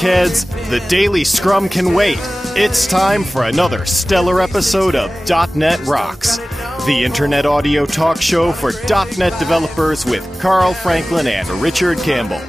Rockheads! The Daily Scrum can wait. It's time for another stellar episode of .NET Rocks, the internet audio talk show for .NET developers with Carl Franklin and Richard Campbell.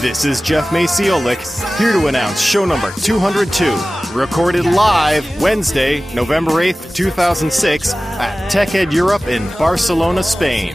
This is Jeff Maciolik, here to announce show number 202, recorded live Wednesday, November 8th, 2006, at TechEd Europe in Barcelona, Spain.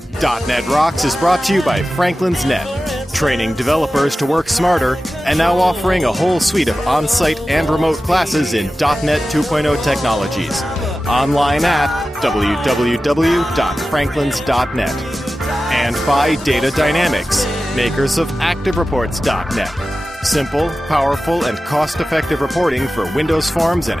.NET Rocks is brought to you by Franklin's Net, training developers to work smarter, and now offering a whole suite of on-site and remote classes in .NET 2.0 technologies. Online at www.franklins.net. And by Data Dynamics, makers of ActiveReports.net. Simple, powerful, and cost-effective reporting for Windows Forms and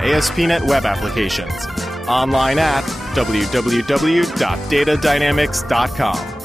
ASP.NET web applications online at www.datadynamics.com.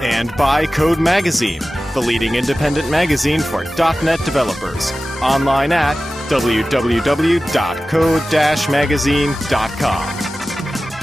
And by Code Magazine, the leading independent magazine for .NET developers. Online at www.code-magazine.com.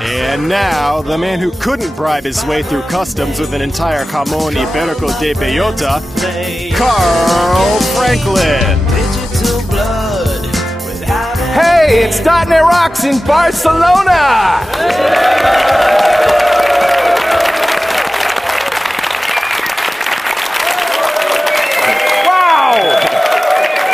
And now, the man who couldn't bribe his way through customs with an entire jamon iberico de bellota, Carl Franklin. Digital blood Hey, it's .NET Rocks in Barcelona!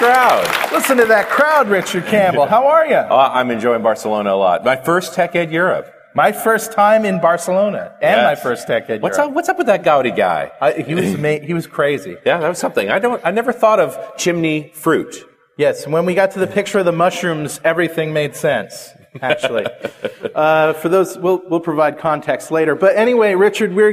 Crowd. Listen to that crowd, Richard Campbell. How are you? Uh, I'm enjoying Barcelona a lot. My first Tech Ed Europe. My first time in Barcelona and Yes. my first tech ed What's Europe. up? What's up with that Gaudi guy? I, he was ama- he was crazy. Yeah, that was something. I don't. I never thought of chimney fruit. Yes, when we got to the picture of the mushrooms, everything made sense. Actually, uh, for those, we'll we'll provide context later. But anyway, Richard, we're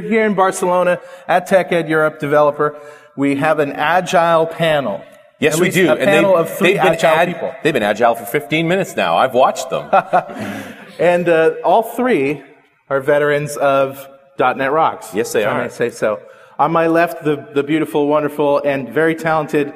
here in Barcelona at Tech Ed Europe Developer. We have an agile panel. Yes, At we do. A panel they've, of 3 they've been agile ag- people, They've been agile for 15 minutes now. I've watched them. and uh, all three are veterans of .NET Rocks. Yes, they if I are. may say so. On my left, the the beautiful, wonderful, and very talented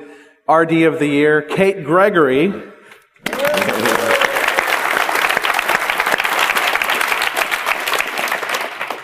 RD of the year, Kate Gregory.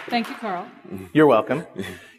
Thank you, Carl. You're welcome.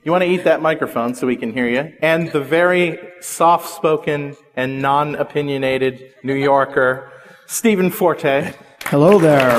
You want to eat that microphone so we can hear you. And the very soft spoken and non opinionated New Yorker, Stephen Forte. Hello there.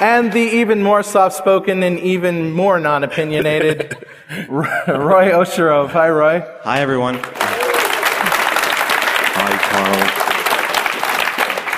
And the even more soft spoken and even more non opinionated Roy Osherove. Hi, Roy. Hi, everyone.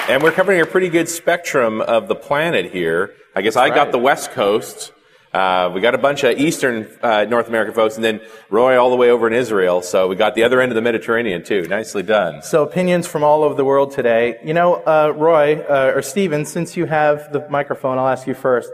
And we're covering a pretty good spectrum of the planet here. I guess I got the West Coast. Uh, we got a bunch of Eastern uh, North American folks, and then Roy all the way over in Israel. So we got the other end of the Mediterranean too. Nicely done. So, opinions from all over the world today. You know, uh, Roy, uh, or Stephen, since you have the microphone, I'll ask you first.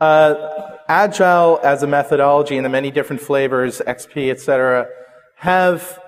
Uh, Agile as a methodology and the many different flavors, XP, et cetera, have,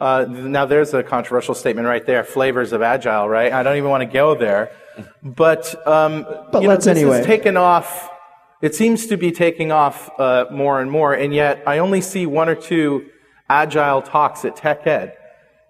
uh, now there's a controversial statement right there, flavors of Agile, right? I don't even want to go there. But, um, But you know, let's anyway. taken off, it seems to be taking off uh, more and more, and yet I only see one or two Agile talks at TechEd.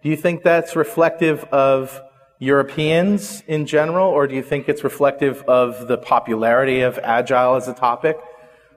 Do you think that's reflective of Europeans in general, or do you think it's reflective of the popularity of Agile as a topic?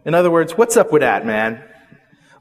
In other words, what's up with that, man?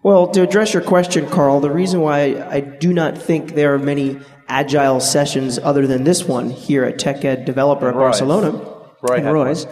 Well, to address your question, Carl, the reason why I do not think there are many agile sessions other than this one here at TechEd Developer at Roy's. Barcelona, Roy and had Roy's,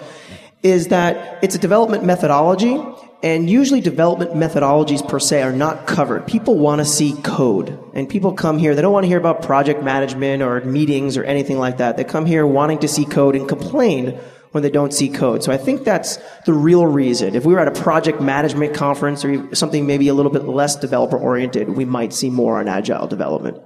is that it's a development methodology, and usually development methodologies per se are not covered. People want to see code. And people come here, they don't want to hear about project management or meetings or anything like that. They come here wanting to see code and complain when they don't see code. So I think that's the real reason. If we were at a project management conference or something maybe a little bit less developer oriented, we might see more on agile development.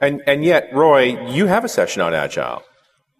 And, and yet, Roy, you have a session on Agile.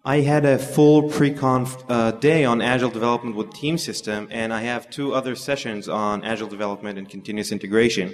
I had a full pre-conf uh, day on Agile development with Team System, and I have two other sessions on Agile development and continuous integration.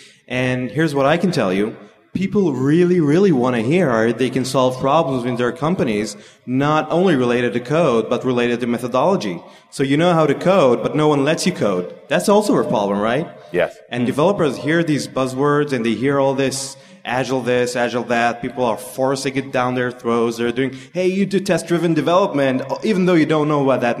And here's what I can tell you. People really, really want to hear are they can solve problems in their companies, not only related to code, but related to methodology. So you know how to code, but no one lets you code. That's also a problem, right? Yes. And developers hear these buzzwords and they hear all this agile this, agile that. People are forcing it down their throats. They're doing, hey, you do test driven development, even though you don't know what that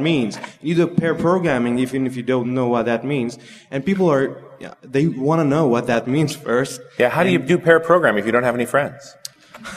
means. You do pair programming, even if you don't know what that means. And people are, yeah, they want to know what that means first. Yeah, how do you do pair programming if you don't have any friends?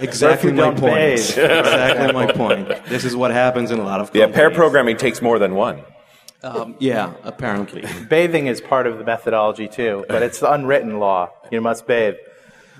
Exactly my point. exactly my point. This is what happens in a lot of Yeah, pair programming takes more than one. Um, yeah, apparently. Bathing is part of the methodology too, but it's the unwritten law. You must bathe.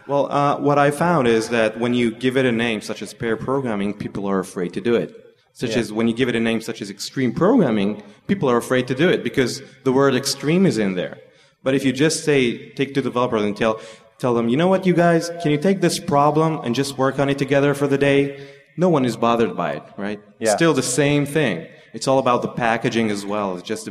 Well, uh, what I found is that when you give it a name such as pair programming, people are afraid to do it. Such as when you give it a name such as extreme programming, people are afraid to do it because the word extreme is in there. But if you just say, take to developers and tell, tell them, you know what, you guys, can you take this problem and just work on it together for the day? No one is bothered by it, right? Yeah. Still the same thing. It's all about the packaging as well. It's just the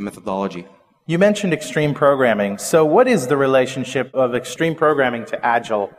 methodology. You mentioned extreme programming. So, what is the relationship of extreme programming to agile?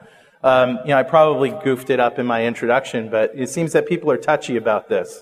Um, you know, I probably goofed it up in my introduction, but it seems that people are touchy about this.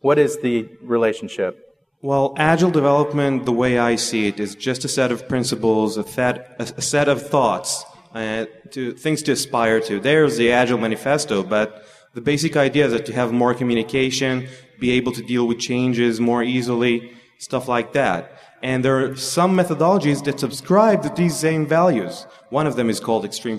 What is the relationship? Well, agile development, the way I see it, is just a set of principles, a, set, a, a set of thoughts, uh, to things to aspire to. There's the agile manifesto, but the basic idea is that to have more communication, be able to deal with changes more easily, stuff like that. And there are some methodologies that subscribe to these same values. One of them is called extreme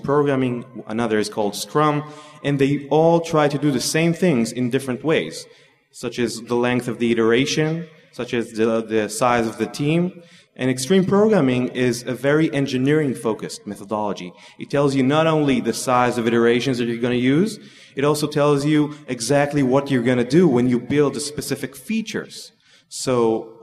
programming, another is called Scrum, and they all try to do the same things in different ways, such as the length of the iteration, such as the, the size of the team. And extreme programming is a very engineering focused methodology. It tells you not only the size of iterations that you're going to use, it also tells you exactly what you're going to do when you build the specific features. So,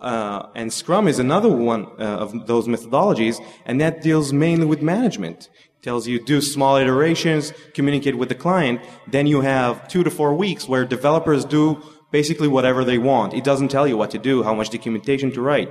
uh, and Scrum is another one uh, of those methodologies, and that deals mainly with management. It tells you do small iterations, communicate with the client, then you have two to four weeks where developers do basically whatever they want. It doesn't tell you what to do, how much documentation to write.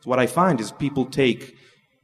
So what I find is people take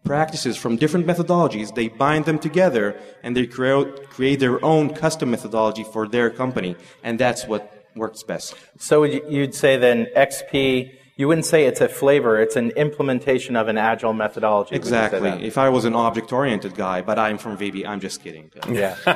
practices from different methodologies, they bind them together, and they create, create their own custom methodology for their company, and that's what works best. So, you- you'd say then XP, you wouldn't say it's a flavor, it's an implementation of an agile methodology. would you say Exactly. If I was an object-oriented guy, but I'm from VB, I'm just kidding. Yeah. Um,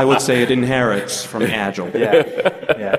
I would say it inherits from Agile. Yeah. Yeah.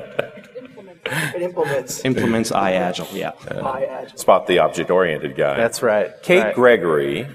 It implements Implements iAgile. Yeah. Spot the object oriented guy. That's right. Kate Right. Gregory,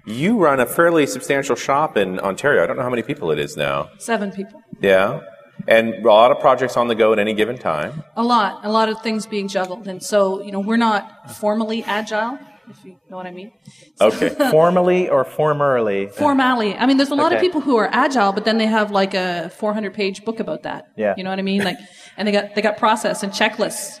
you run a fairly substantial shop in Ontario. I don't know how many people it is now. Seven people. Yeah. And a lot of projects on the go at any given time. A lot, a lot of things being juggled. And so, you know, we're not formally agile, if you know what I mean. Okay. Formally or formerly? Formally. I mean, there's a lot of people who are agile, but then they have like a 400 page book about that. Yeah. You know what I mean? Like, and they got, they got process and checklists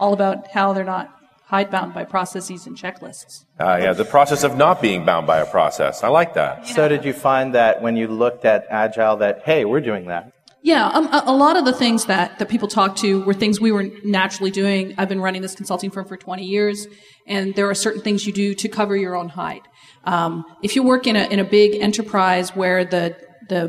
all about how they're not hidebound by processes and checklists. Uh, yeah, the process of not being bound by a process. I like that. So, did you find that when you looked at agile that, hey, we're doing that? Yeah, um, a, a lot of the things that, that people talk to were things we were naturally doing. I've been running this consulting firm for 20 years, and there are certain things you do to cover your own hide. Um, if you work in a, in a big enterprise where the, the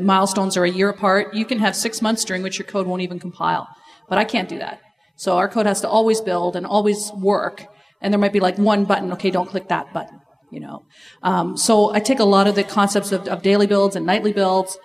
milestones are a year apart, you can have six months during which your code won't even compile. But I can't do that. So our code has to always build and always work, and there might be like one button, okay, don't click that button, you know. Um, so I take a lot of the concepts of, of daily builds and nightly builds,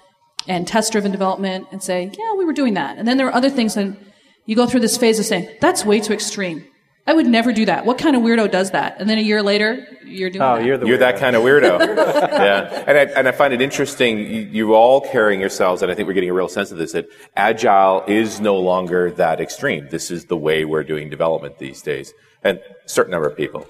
and test driven development and say, yeah, we were doing that. And then there are other things and you go through this phase of saying, that's way too extreme. I would never do that. What kind of weirdo does that? And then a year later, you're doing Oh, that. you're the You're that kind of weirdo. yeah. And I, and I find it interesting, you, you all carrying yourselves, and I think we're getting a real sense of this, that agile is no longer that extreme. This is the way we're doing development these days. And a certain number of people.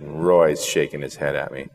Roy's shaking his head at me.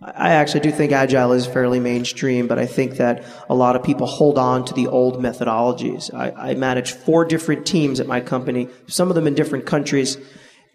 I actually do think agile is fairly mainstream, but I think that a lot of people hold on to the old methodologies. I, I manage four different teams at my company, some of them in different countries.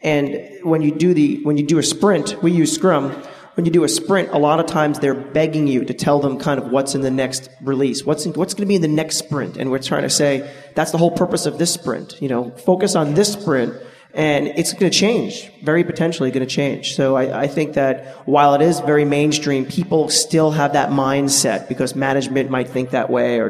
And when you do the when you do a sprint, we use Scrum. When you do a sprint, a lot of times they're begging you to tell them kind of what's in the next release, what's in, what's going to be in the next sprint, and we're trying to say that's the whole purpose of this sprint. You know, focus on this sprint and it's going to change, very potentially going to change. So I, I think that while it is very mainstream, people still have that mindset because management might think that way, or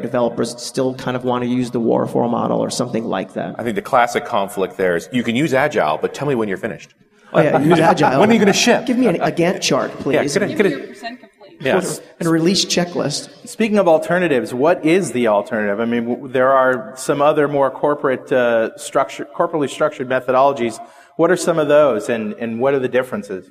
developers still kind of want to use the waterfall model or something like that. I think the classic conflict there is you can use agile, but tell me when you're finished. Oh yeah, use agile. When are you going to ship? Give me an, a Gantt chart, please, could I- and, could I- Your percent complete. Yes. and a release checklist. Speaking of alternatives, what is the alternative? I mean, w- there are some other more corporate, uh, structure, corporately structured methodologies. What are some of those, and, and what are the differences?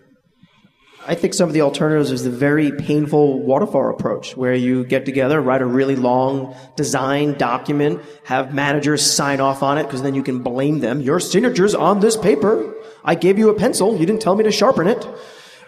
I think some of the alternatives is the very painful waterfall approach where you get together, write a really long design document, have managers sign off on it because then you can blame them. Your signature's on this paper. I gave you a pencil. You didn't tell me to sharpen it.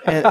And,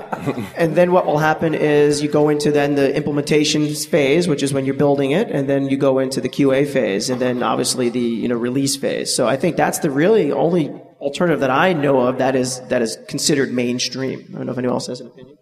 and then what will happen is you go into then the implementation phase, which is when you're building it, and then you go into the QA phase, and then obviously the you know release phase. So I think that's the really only alternative that I know of that is that is considered mainstream. I don't know if anyone else has an opinion.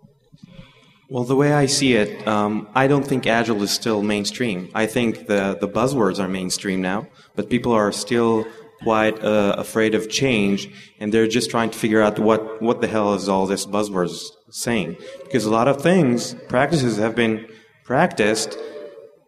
Well, the way I see it, um, I don't think Agile is still mainstream. I think the, the buzzwords are mainstream now, but people are still quite uh, afraid of change, and they're just trying to figure out what, what the hell is all this buzzwords saying. Because a lot of things, practices have been practiced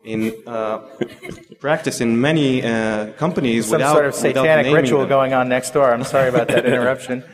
in uh, practiced in many uh, companies Some without sort of satanic ritual them. going on next door. I'm sorry about that interruption.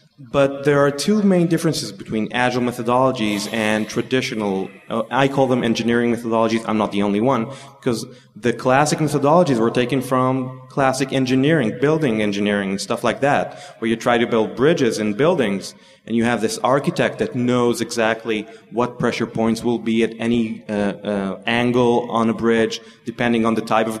But there are two main differences between agile methodologies and traditional, uh, I call them engineering methodologies. I'm not the only one, because the classic methodologies were taken from classic engineering, building engineering, and stuff like that, where you try to build bridges and buildings, and you have this architect that knows exactly what pressure points will be at any uh, uh, angle on a bridge, depending on the type of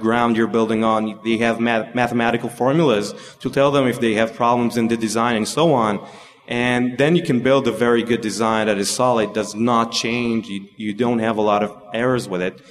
ground you're building on. They have math- mathematical formulas to tell them if they have problems in the design and so on. And then you can build a very good design that is solid, does not change. You, you don't have a lot of errors with it.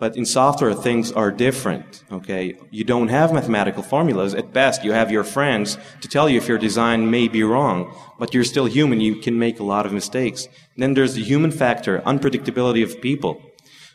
But in software, things are different. Okay, you don't have mathematical formulas. At best, you have your friends to tell you if your design may be wrong. But you're still human. You can make a lot of mistakes. then there's the human factor, unpredictability of people.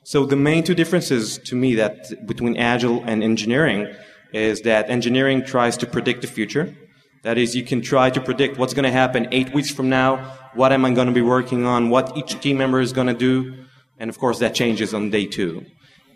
So the main two differences to me that between agile and engineering is that engineering tries to predict the future. That is, you can try to predict what's going to happen eight weeks from now. What am I going to be working on? What each team member is going to do? And of course, that changes on day two.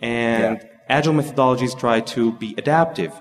And agile methodologies try to be adaptive.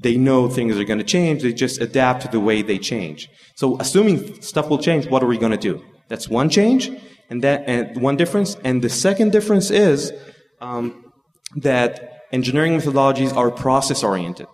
They know things are going to change. They just adapt to the way they change. So assuming stuff will change, what are we going to do? That's one change and that, and one difference. And the second difference is, um, that engineering methodologies are process oriented.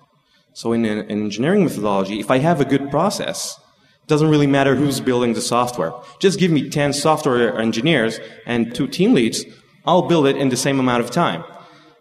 So in an engineering methodology, if I have a good process, it doesn't really matter who's building the software. Just give me 10 software engineers and two team leads, I'll build it in the same amount of time.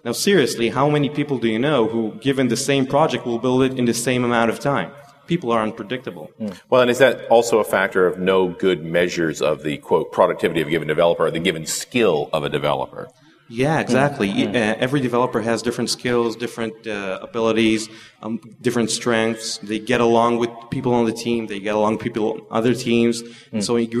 Now seriously, how many people do you know who, given the same project, will build it in the same amount of time? People are unpredictable. Hmm. Well, and is that also a factor of no good measures of the quote productivity of a given developer or the given skill of a developer? Yeah, exactly. Uh, every developer has different skills, different uh, abilities, um, different strengths. They get along with people on the team. They get along with people on other teams. And so you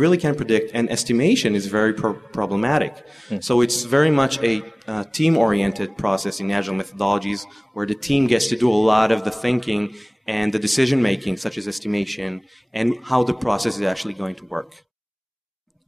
really can't predict. And estimation is very pro- problematic. So it's very much a uh, team-oriented process in agile methodologies, where the team gets to do a lot of the thinking and the decision making, such as estimation, and how the process is actually going to work.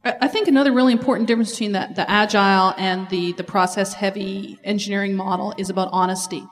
I think another really important difference between the, the agile and the, the process heavy engineering model is about honesty.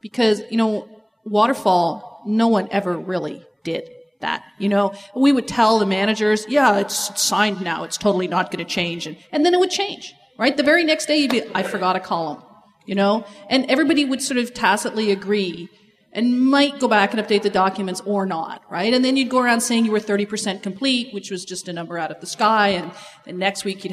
Because, you know, waterfall, no one ever really did that. You know, we would tell the managers, yeah, it's signed now. It's totally not going to change. And, and then it would change, right? The very next day you'd be, I forgot a column, you know? And everybody would sort of tacitly agree. And might go back and update the documents or not, right? And then you'd go around saying you were 30% complete, which was just a number out of the sky. And then next week you'd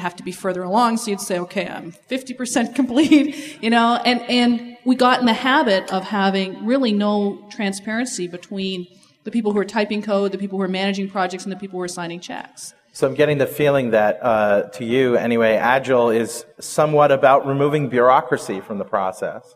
have to be further along. So you'd say, okay, I'm 50% complete, you know, and, and we got in the habit of having really no transparency between the people who are typing code, the people who are managing projects, and the people who are signing checks. So I'm getting the feeling that, uh, to you anyway, Agile is somewhat about removing bureaucracy from the process.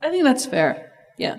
I think that's fair. Yeah.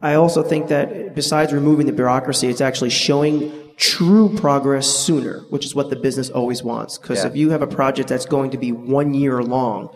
I also think that besides removing the bureaucracy, it's actually showing true progress sooner, which is what the business always wants. Because Yeah. if you have a project that's going to be one year long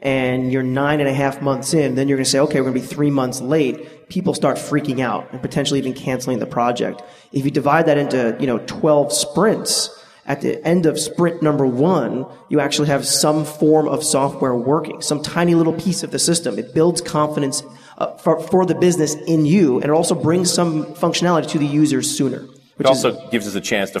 and you're nine and a half months in, then you're going to say, okay, we're going to be three months late. People start freaking out and potentially even canceling the project. If you divide that into, you know, 12 sprints, at the end of sprint number one, you actually have some form of software working, some tiny little piece of the system. It builds confidence uh, for, for the business in you, and it also brings some functionality to the users sooner. It also gives us a chance to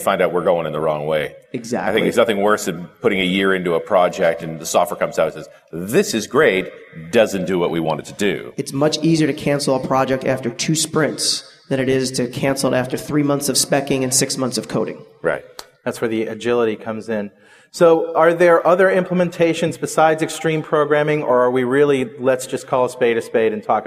find out we're going in the wrong way. Exactly. I think there's nothing worse than putting a year into a project and the software comes out and says, this is great, doesn't do what we want it to do. It's much easier to cancel a project after two sprints than it is to cancel it after three months of specking and six months of coding. Right. That's where the agility comes in. So, are there other implementations besides extreme programming, or are we really, let's just call a spade a spade and talk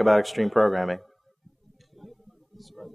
about extreme programming?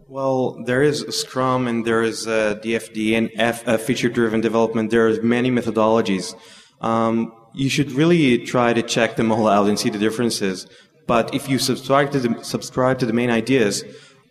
Well, there is Scrum and there is uh, DFD and F, uh, feature-driven development. There are many methodologies. Um, you should really try to check them all out and see the differences. But if you subscribe to the, subscribe to the main ideas,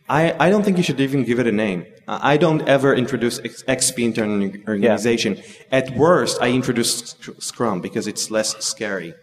I, I don't think you should even give it a name. I I don't ever introduce XP into an organization. At worst, I introduce Scrum because it's less scary.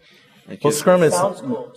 Well, Scrum is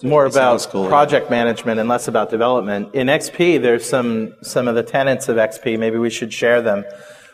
more It about sounds cool, yeah. project management and less about development. In XP, there's some, some of the tenets of XP. Maybe we should share them.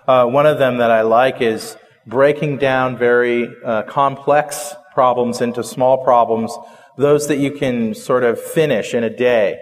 Uh, one of them that I like is breaking down very uh, complex problems into small problems, those that you can sort of finish in a day.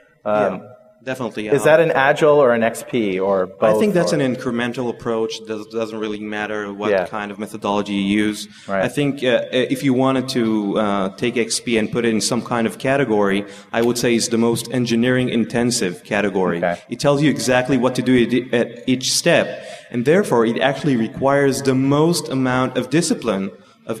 Um, Definitely. Is uh, that an agile or an XP or both? I think that's or- an incremental approach. Does, doesn't really matter what Yeah. kind of methodology you use. Right. I think uh, if you wanted to uh, take XP and put it in some kind of category, I would say it's the most engineering intensive category. Okay. It tells you exactly what to do at- at each step, and therefore it actually requires the most amount of discipline of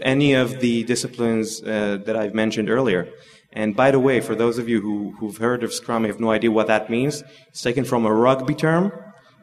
any of the disciplines uh, that I've mentioned earlier. And by the way, for those of you who, who've heard of Scrum, you have no idea what that means. It's taken from a rugby term.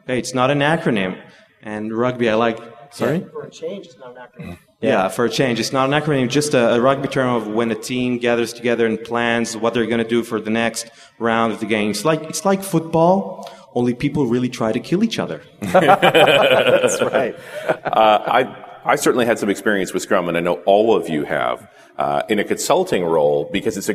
Okay, it's not an acronym. And rugby, I like. Sorry. For a change, it's not an acronym. Yeah, for a change. It's not an acronym, just a, a rugby term of when a team gathers together and plans what they're going to do for the next round of the game. It's like, it's like football, only people really try to kill each other. That's right. Uh, I, I certainly had some experience with Scrum, and I know all of you have, uh, in a consulting role, because it's a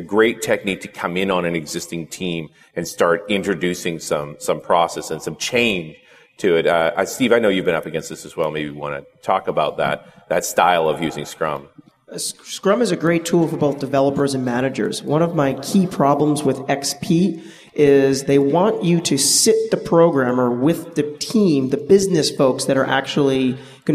great technique to come in on an existing team and start introducing some, some process and some change to it. Uh, Steve, I know you've been up against this as well. Maybe you want to talk about that, that style of using Scrum. Scrum is a great tool for both developers and managers. One of my key problems with XP is they want you to sit the programmer with the team, the business folks that are actually going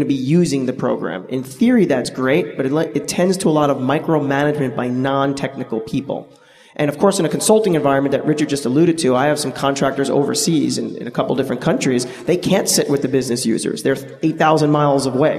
to be using the program. In theory, that's great, but it, it tends to a lot of micromanagement by non-technical people. And of course, in a consulting environment that Richard just alluded to, I have some contractors overseas in, in a couple different countries. They can't sit with the business users. They're 8,000 miles away.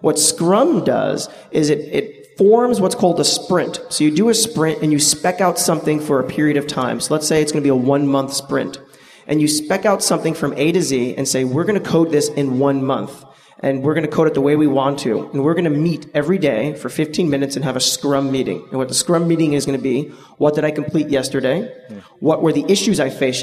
What Scrum does is it, it forms what's called a sprint. So you do a sprint and you spec out something for a period of time. So let's say it's going to be a one month sprint. And you spec out something from A to Z and say, we're going to code this in one month. And we're going to code it the way we want to. And we're going to meet every day for 15 minutes and have a Scrum meeting. And what the Scrum meeting is going to be, what did I complete yesterday? What were the issues I faced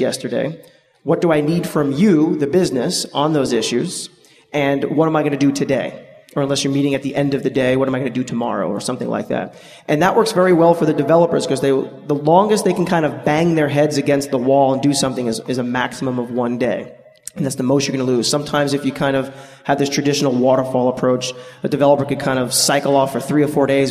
yesterday? What do I need from you, the business, on those issues? And what am I going to do today? Or unless you're meeting at the end of the day, what am I going to do tomorrow or something like that? And that works very well for the developers because they, the longest they can kind of bang their heads against the wall and do something is, is a maximum of one day. And that's the most you're going to lose. Sometimes if you kind of have this traditional waterfall approach, a developer could kind of cycle off for three or four days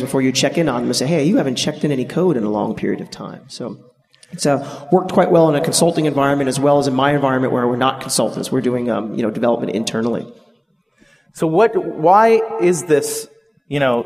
before you check in on them and say, hey, you haven't checked in any code in a long period of time. So it's uh, worked quite well in a consulting environment as well as in my environment where we're not consultants. We're doing, um, you know, development internally. So what? Why is this? You know,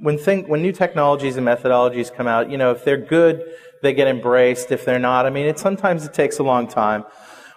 when thing, when new technologies and methodologies come out, you know, if they're good, they get embraced, if they're not. I mean, it sometimes it takes a long time.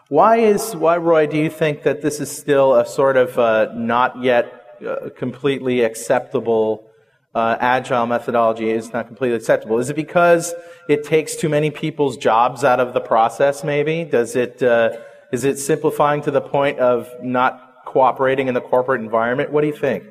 Why is why Roy? Do you think that this is still a sort of uh, not yet uh, completely acceptable uh, agile methodology? Is not completely acceptable. Is it because it takes too many people's jobs out of the process? Maybe does it? Uh, is it simplifying to the point of not cooperating in the corporate environment? What do you think?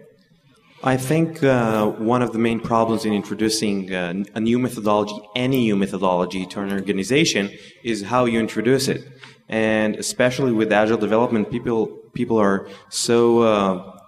I think uh, one of the main problems in introducing uh, a new methodology, any new methodology to an organization, is how you introduce it. And especially with agile development, people people are so uh,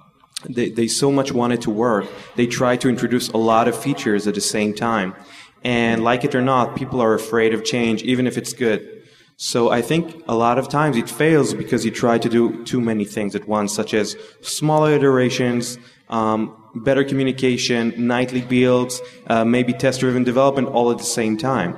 they, they so much want it to work. They try to introduce a lot of features at the same time, and like it or not, people are afraid of change, even if it's good. So I think a lot of times it fails because you try to do too many things at once, such as smaller iterations, um, better communication, nightly builds, uh, maybe test-driven development all at the same time.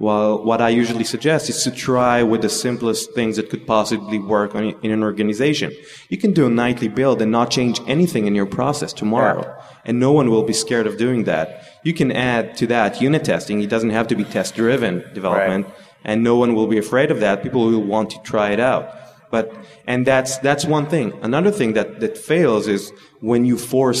Well, what I usually suggest is to try with the simplest things that could possibly work on, in an organization. You can do a nightly build and not change anything in your process tomorrow, yeah. and no one will be scared of doing that. You can add to that unit testing. It doesn't have to be test-driven development, right. and no one will be afraid of that. People will want to try it out. But and that's that's one thing. Another thing that that fails is when you force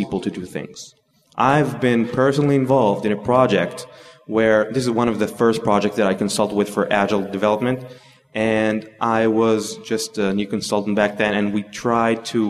people to do things. I've been personally involved in a project where this is one of the first projects that I consulted with for agile development. And I was just a new consultant back then, and we tried to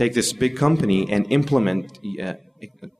take this big company and implement uh,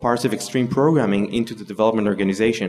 parts of extreme programming into the development organization.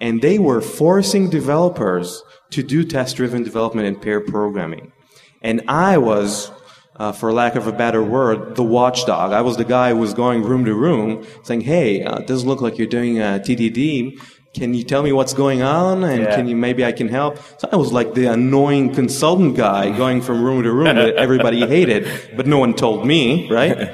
And they were forcing developers to do test driven development and pair programming. And I was, uh, for lack of a better word, the watchdog. I was the guy who was going room to room saying, hey, uh, it doesn't look like you're doing a TDD can you tell me what's going on and yeah. can you maybe I can help? So I was like the annoying consultant guy going from room to room that everybody hated, but no one told me, right?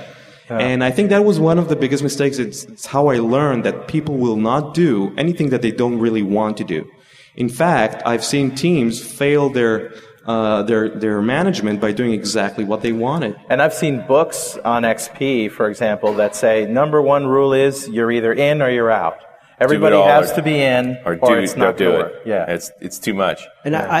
And I think that was one of the biggest mistakes. It's, it's how I learned that people will not do anything that they don't really want to do. In fact, I've seen teams fail their uh, their their management by doing exactly what they wanted. And I've seen books on XP, for example, that say number one rule is you're either in or you're out. Everybody has or, to be in, or, do, it's not do it. Yeah, it's it's too much. And yeah. I,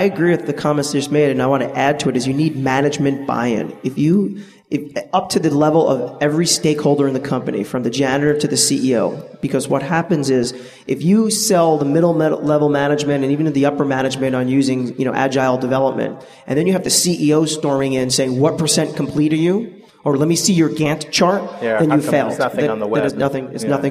I, agree with the comments you just made, and I want to add to it is you need management buy-in. If you if, up to the level of every stakeholder in the company, from the janitor to the CEO, because what happens is if you sell the middle level management and even the upper management on using you know agile development, and then you have the CEO storming in saying, "What percent complete are you?" or let me see your Gantt chart, yeah, then you failed. There's nothing that, on the web. There's nothing. It's yeah. nothing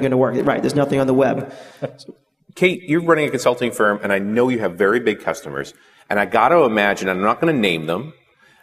going to work. Right. There's nothing on the web. Kate, you're running a consulting firm, and I know you have very big customers. And I got to imagine, I'm not going to name them.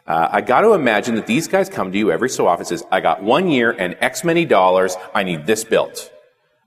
Uh, I got to imagine that these guys come to you every so often and says, "I got one year and X many dollars. I need this built."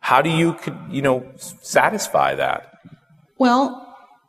How do you, you know, satisfy that? Well,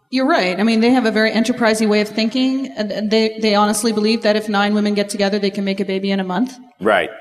you're right. I mean, they have a very enterprising way of thinking. And they, they honestly believe that if nine women get together, they can make a baby in a month. Right.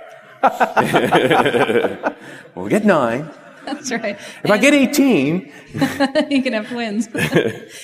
we'll get nine. That's right. If and I get 18, you can have twins.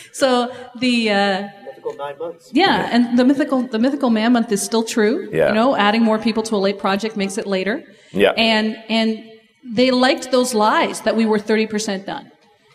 so the, uh, mythical nine months. Yeah, and the mythical the mythical man month is still true. Yeah. You know, adding more people to a late project makes it later. Yeah. And and they liked those lies that we were thirty percent done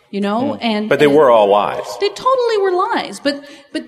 you know, mm. and but they and were all lies. They totally were lies, but but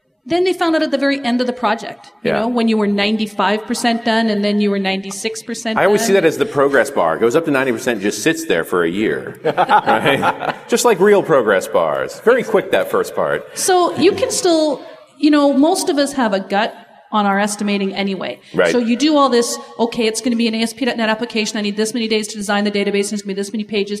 then they found out at the very end of the project, you yeah. know, when you were 95% done and then you were 96% I always see that as the progress bar. It goes up to 90% just sits there for a year. right? Just like real progress bars. Very quick, that first part. So you can still, you know, most of us have a gut on our estimating anyway. Right. So you do all this, okay, it's going to be an ASP.NET application. I need this many days to design the database. And it's going to be this many pages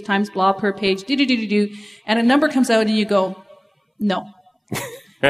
times blah per page, do, do, do, do, do. And a number comes out and you go, no.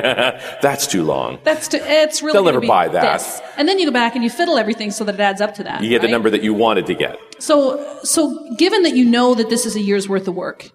That's too long. That's too, it's really They'll never be buy that. This. And then you go back and you fiddle everything so that it adds up to that. You get right? the number that you wanted to get. So, so given that you know that this is a year's worth of work,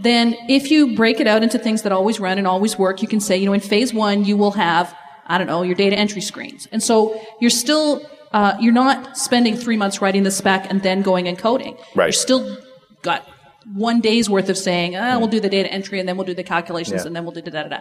then if you break it out into things that always run and always work, you can say, you know, in phase one, you will have I don't know, your data entry screens. And so you're still, uh, you're not spending three months writing the spec and then going and coding. Right. You're still got one day's worth of saying, ah, we'll do the data entry and then we'll do the calculations yeah. and then we'll do da da da.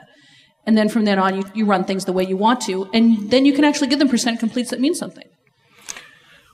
And then from then on, you, you run things the way you want to, and then you can actually give them percent completes that mean something.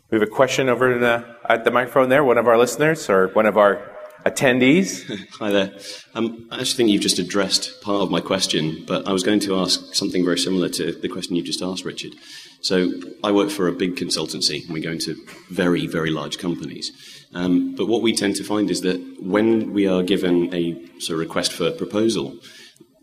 We have a question over the, at the microphone there. One of our listeners or one of our attendees. Hi there. Um, I actually think you've just addressed part of my question, but I was going to ask something very similar to the question you just asked, Richard. So I work for a big consultancy, and we go into very, very large companies. Um, but what we tend to find is that when we are given a sort of request for proposal,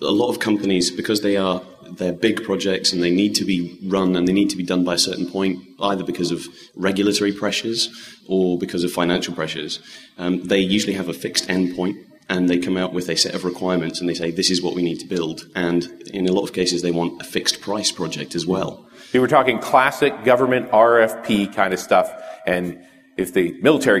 a lot of companies, because they are they're big projects and they need to be run and they need to be done by a certain point, either because of regulatory pressures or because of financial pressures, um, they usually have a fixed endpoint and they come out with a set of requirements and they say this is what we need to build. And in a lot of cases, they want a fixed price project as well. We were talking classic government RFP kind of stuff, and if the military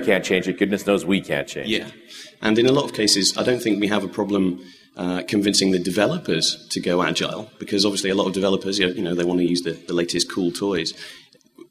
can't change it, goodness knows we can't change yeah. it. And in a lot of cases, I don't think we have a problem uh, convincing the developers to go agile because obviously a lot of developers, you know, they want to use the, the latest cool toys.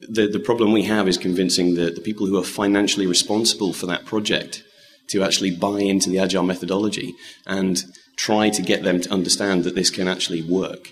The, the problem we have is convincing the, the people who are financially responsible for that project to actually buy into the agile methodology and try to get them to understand that this can actually work.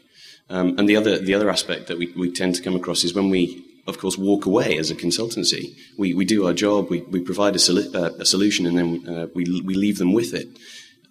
Um, and the other, the other aspect that we, we tend to come across is when we, of course, walk away as a consultancy. We, we do our job, we, we provide a, solu- uh, a solution, and then uh, we, we leave them with it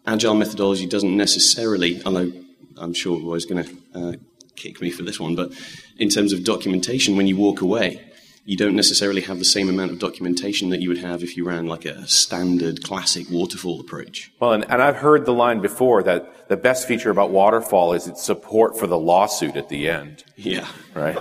agile methodology doesn't necessarily, although I'm sure Roy's going to uh, kick me for this one, but in terms of documentation, when you walk away, you don't necessarily have the same amount of documentation that you would have if you ran like a standard classic waterfall approach. Well, and, and I've heard the line before that the best feature about waterfall is its support for the lawsuit at the end. Yeah. Right?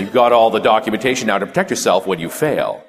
You've got all the documentation now to protect yourself when you fail.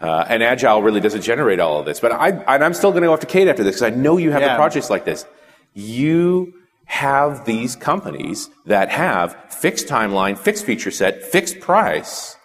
Uh, and Agile really doesn't generate all of this. But I, and I'm still going to go after Kate after this because I know you have yeah. the projects like this. You have these companies that have fixed timeline, fixed feature set, fixed price.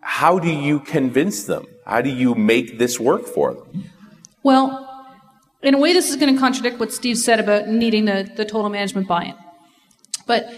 How do you convince them? How do you make this work for them? Well, in a way, this is going to contradict what Steve said about needing the, the total management buy-in. But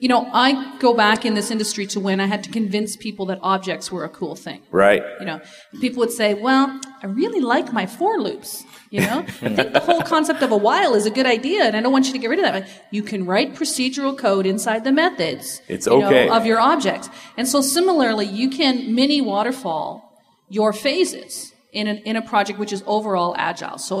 you know, I go back in this industry to when I had to convince people that objects were a cool thing. Right. You know, people would say, well, I really like my for loops. You know, I think the whole concept of a while is a good idea, and I don't want you to get rid of that. You can write procedural code inside the methods. It's okay. Know, of your objects. And so similarly, you can mini waterfall your phases in, an, in a project which is overall agile. So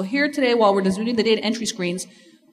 here today, while we're doing the data entry screens,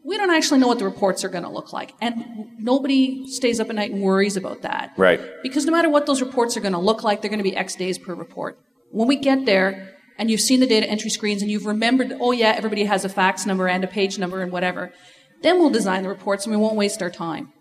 we don't actually know what the reports are going to look like. And nobody stays up at night and worries about that. Right. Because no matter what those reports are going to look like, they're going to be X days per report. When we get there and you've seen the data entry screens and you've remembered, oh yeah, everybody has a fax number and a page number and whatever, then we'll design the reports and we won't waste our time.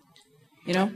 You know?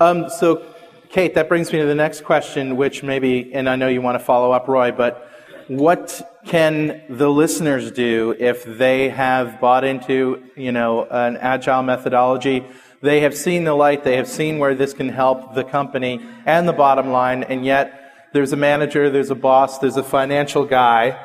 Um, so, Kate, that brings me to the next question, which maybe, and I know you want to follow up, Roy, but what can the listeners do if they have bought into, you know, an agile methodology? They have seen the light, they have seen where this can help the company and the bottom line, and yet there's a manager, there's a boss, there's a financial guy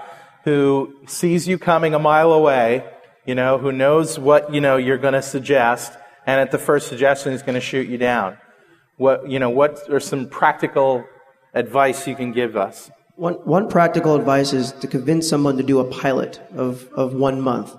who sees you coming a mile away, you know, who knows what, you know, you're going to suggest, and at the first suggestion is going to shoot you down. What, you know, what are some practical advice you can give us? One, one practical advice is to convince someone to do a pilot of, of one month.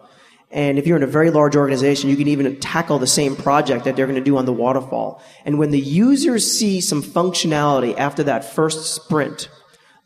And if you're in a very large organization, you can even tackle the same project that they're going to do on the waterfall. And when the users see some functionality after that first sprint,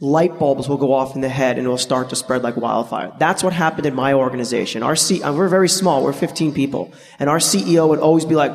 light bulbs will go off in the head and it will start to spread like wildfire. That's what happened in my organization. Our C- uh, we're very small. We're 15 people. And our CEO would always be like,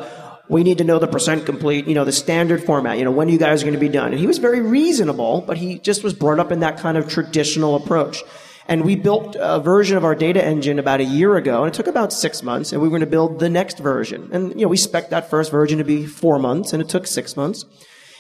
we need to know the percent complete, you know, the standard format, you know, when you guys are going to be done. And he was very reasonable, but he just was brought up in that kind of traditional approach. And we built a version of our data engine about a year ago, and it took about six months, and we were going to build the next version. And, you know, we spec that first version to be four months, and it took six months.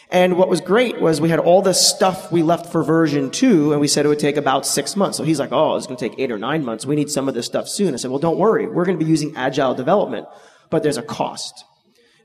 And what was great was we had all this stuff we left for version two, and we said it would take about six months. So he's like, oh, it's going to take eight or nine months. We need some of this stuff soon. I said, well, don't worry. We're going to be using agile development, but there's a cost.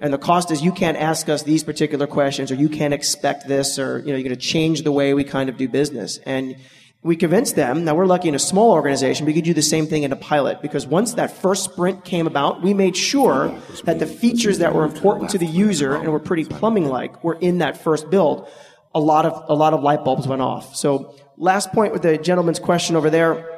And the cost is you can't ask us these particular questions or you can't expect this or, you know, you're going to change the way we kind of do business. And we convinced them, now we're lucky in a small organization, we could do the same thing in a pilot because once that first sprint came about, we made sure that the features that were important to the user and were pretty plumbing like were in that first build. A lot of, a lot of light bulbs went off. So last point with the gentleman's question over there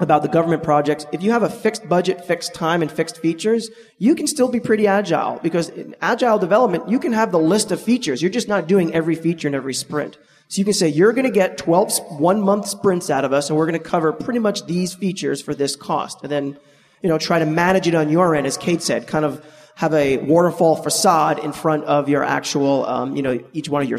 about the government projects, if you have a fixed budget, fixed time, and fixed features, you can still be pretty agile because in agile development, you can have the list of features. You're just not doing every feature in every sprint. So you can say, you're going to get 12 one month sprints out of us, and we're going to cover pretty much these features for this cost. And then, you know, try to manage it on your end, as Kate said, kind of have a waterfall facade in front of your actual, um, you know, each one of your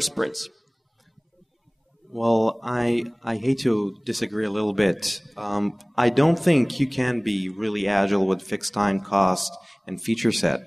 sprints. Well, I I hate to disagree a little bit. Um, I don't think you can be really agile with fixed time cost and feature set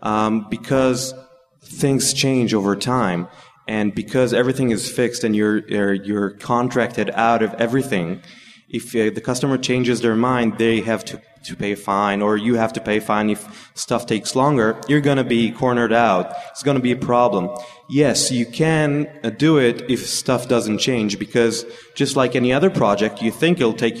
um, because things change over time, and because everything is fixed and you're you're, you're contracted out of everything. If uh, the customer changes their mind, they have to, to pay a fine, or you have to pay a fine if stuff takes longer. You're going to be cornered out. It's going to be a problem yes, you can uh, do it if stuff doesn't change because just like any other project, you think it'll take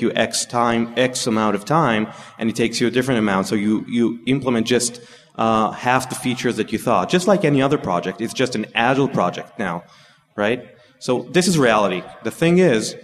you X time, X amount of time, and it takes you a different amount. So you, you implement just uh, half the features that you thought. Just like any other project, it's just an agile project now, right? So this is reality. The thing is,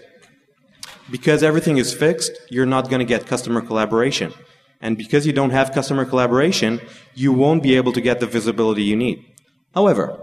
because everything is fixed, you're not going to get customer collaboration. And because you don't have customer collaboration, you won't be able to get the visibility you need. However,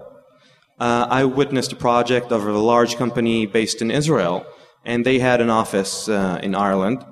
uh, I witnessed a project of a large company based in Israel, and they had an office uh, in Ireland.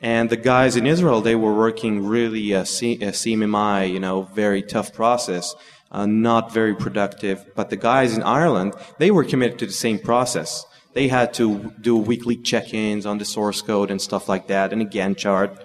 And the guys in Israel, they were working really a, C- a CMMI, you know, very tough process, uh, not very productive. But the guys in Ireland, they were committed to the same process. They had to do weekly check-ins on the source code and stuff like that, and a Gantt chart.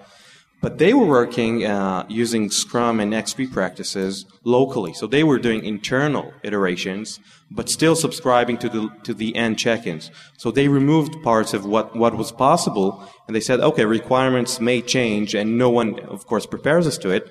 But they were working uh, using Scrum and XP practices locally. So they were doing internal iterations, but still subscribing to the, to the end check-ins. So they removed parts of what, what was possible, and they said, okay, requirements may change, and no one, of course, prepares us to it.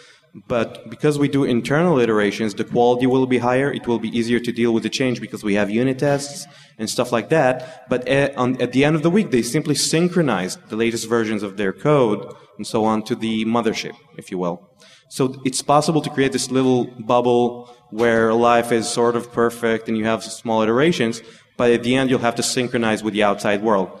But because we do internal iterations, the quality will be higher. It will be easier to deal with the change because we have unit tests and stuff like that. But at, on, at the end of the week, they simply synchronize the latest versions of their code and so on to the mothership, if you will. So it's possible to create this little bubble where life is sort of perfect and you have small iterations, but at the end you'll have to synchronize with the outside world.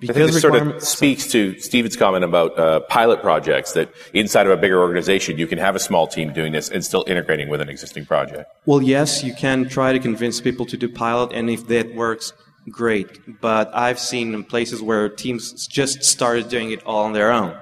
Because I think this sort of speaks to Stephen's comment about uh, pilot projects that inside of a bigger organization you can have a small team doing this and still integrating with an existing project. Well, yes, you can try to convince people to do pilot, and if that works, great. But I've seen places where teams just started doing it all on their own.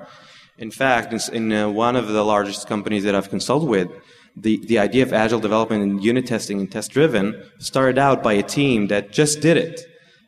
In fact, in, uh, one of the largest companies that I've consulted with, the, the idea of agile development and unit testing and test driven started out by a team that just did it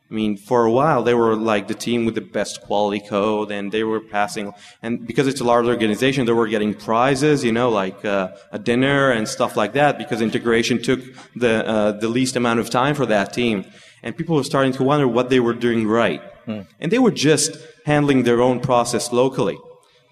I mean, for a while they were like the team with the best quality code, and they were passing. And because it's a large organization, they were getting prizes, you know, like uh, a dinner and stuff like that. Because integration took the uh, the least amount of time for that team, and people were starting to wonder what they were doing right. Hmm. And they were just handling their own process locally,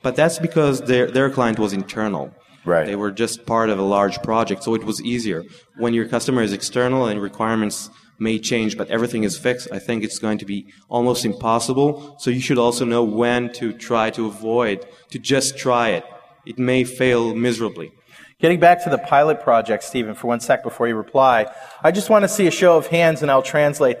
but that's because their their client was internal. Right. They were just part of a large project, so it was easier. When your customer is external and requirements may change, but everything is fixed, I think it's going to be almost impossible. So you should also know when to try to avoid, to just try it. It may fail miserably. Getting back to the pilot project, Stephen, for one sec before you reply, I just want to see a show of hands, and I'll translate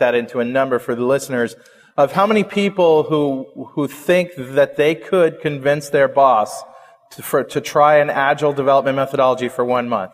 that into a number for the listeners of how many people who who think that they could convince their boss to, for, to try an agile development methodology for one month.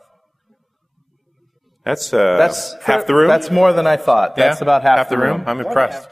That's uh, that's half the room. That's more than I thought. Yeah, that's about half, half the, room. room. I'm impressed.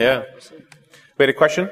Yeah. Wait, a question?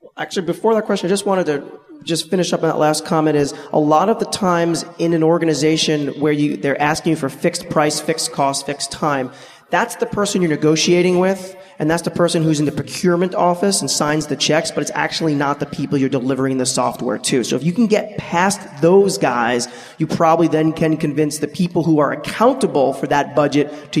Actually, before that question, I just wanted to just finish up on that last comment is a lot of the times in an organization where you they're asking you for fixed price, fixed cost, fixed time, that's the person you're negotiating with, and that's the person who's in the procurement office and signs the checks, but it's actually not the people you're delivering the software to. So if you can get past those guys, you probably then can convince the people who are accountable for that budget to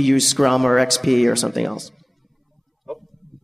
use Scrum or XP or something else.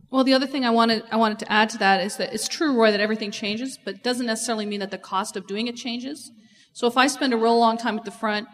Well, the other thing I wanted, I wanted to add to that is that it's true, Roy, that everything changes, but it doesn't necessarily mean that the cost of doing it changes. So if I spend a real long time at the front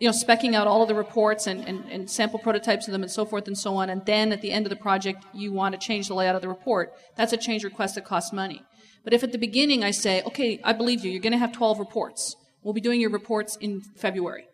you know, specking out all of the reports and, and, and, sample prototypes of them and so forth and so on, and then at the end of the project you want to change the layout of the report, that's a change request that costs money. But if at the beginning I say, okay, I believe you, you're going to have 12 reports. We'll be doing your reports in February.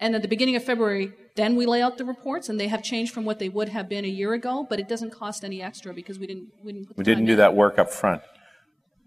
And at the beginning of February, then we lay out the reports, and they have changed from what they would have been a year ago, but it doesn't cost any extra because we didn't we didn't, we didn't do in. that work up front.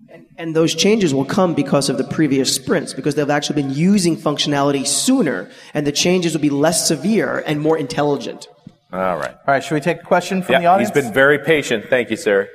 And, and, those changes will come because of the previous sprints, because they've actually been using functionality sooner, and the changes will be less severe and more intelligent. All right. All right, should we take a question from Yeah, the audience? he's been very patient. Thank you, sir.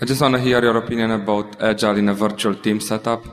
I just want to hear your opinion about Agile in a virtual team setup.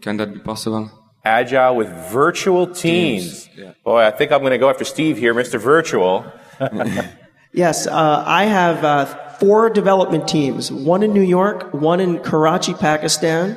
Can that be possible? Agile with virtual teams. Teams, yeah. Boy, I think I'm going to go after Steve here, Mr. Virtual. Yes, uh, I have uh, four development teams one in New York, one in Karachi, Pakistan,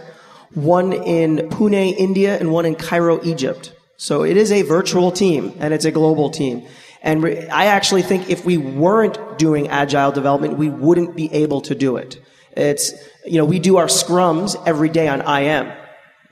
one in Pune, India, and one in Cairo, Egypt. So it is a virtual team and it's a global team. And re- I actually think if we weren't doing agile development, we wouldn't be able to do it. It's, you know, we do our scrums every day on IM.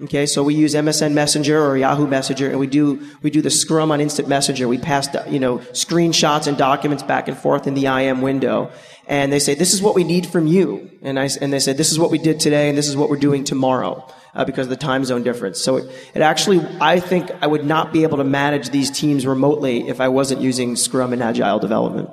Okay, so we use MSN Messenger or Yahoo Messenger, and we do we do the Scrum on Instant Messenger. We pass you know screenshots and documents back and forth in the IM window, and they say this is what we need from you, and I and they say this is what we did today, and this is what we're doing tomorrow uh, because of the time zone difference. So it, it actually, I think I would not be able to manage these teams remotely if I wasn't using Scrum and Agile development.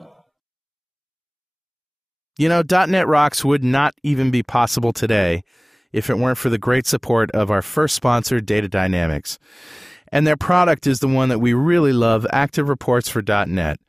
You know, .NET Rocks would not even be possible today if it weren't for the great support of our first sponsor, Data Dynamics. And their product is the one that we really love, Active Reports for .NET.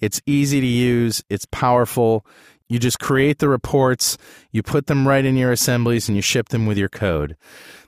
It's easy to use, it's powerful. You just create the reports, you put them right in your assemblies, and you ship them with your code.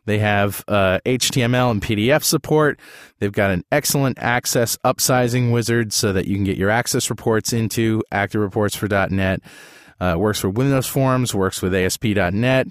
They have uh, HTML and PDF support. They've got an excellent access upsizing wizard so that you can get your access reports into Active Reports for .NET. Uh, works for Windows Forms, works with ASP.NET.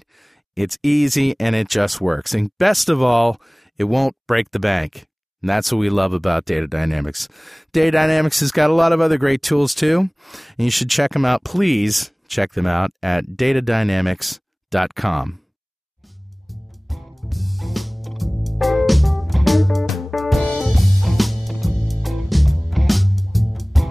It's easy and it just works. And best of all, it won't break the bank. And that's what we love about Data Dynamics. Data Dynamics has got a lot of other great tools too, and you should check them out. Please check them out at datadynamics.com.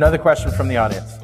Another question from the audience.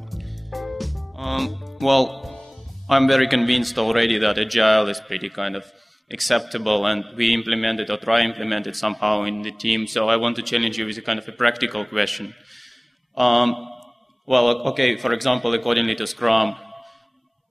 Um, well, I'm very convinced already that agile is pretty kind of acceptable and we implement it or try implement it somehow in the team. So I want to challenge you with a kind of a practical question. Um, well, okay, for example, accordingly to Scrum,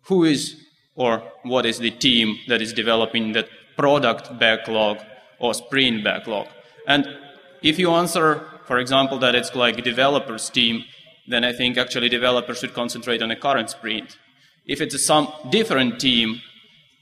who is or what is the team that is developing that product backlog or sprint backlog? And if you answer, for example, that it's like developers team, then I think actually developers should concentrate on the current sprint. If it's some different team,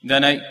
then I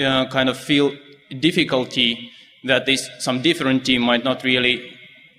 uh, kind of feel difficulty that this some different team might not really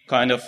kind of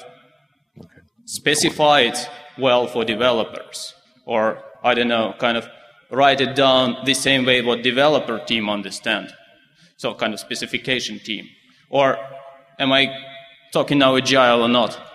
specify it well for developers, or I don't know, kind of write it down the same way what developer team understand. So kind of specification team, or am I talking now agile or not?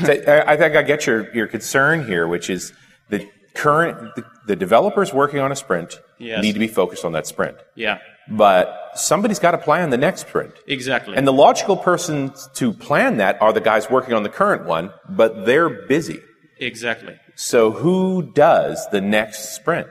I I think I get your, your concern here, which is the current, the, the developers working on a sprint Yes. need to be focused on that sprint. Yeah, But somebody's got to plan the next sprint. exactly. And the logical persons to plan that are the guys working on the current one, but they're busy. exactly. So who does the next sprint?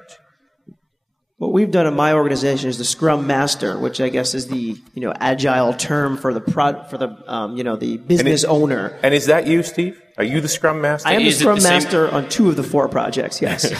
What we've done in my organization is the Scrum Master, which I guess is the you know agile term for the prod, for the um, you know the business owner. And is that you, Steve? Are you the Scrum Master? I am the Is it Scrum the same- Master on two of the four projects. Yes,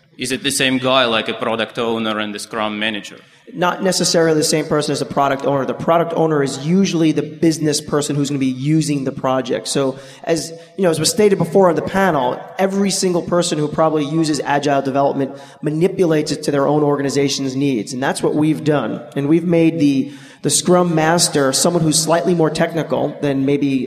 Is it the same guy like a product owner and the Scrum manager? not necessarily the same person as the product owner. The product owner is usually the business person who's going to be using the project. So, as you know, as was stated before on the panel, every single person who probably uses agile development manipulates it to their own organization's needs, and that's what we've done. And we've made the the Scrum Master someone who's slightly more technical than maybe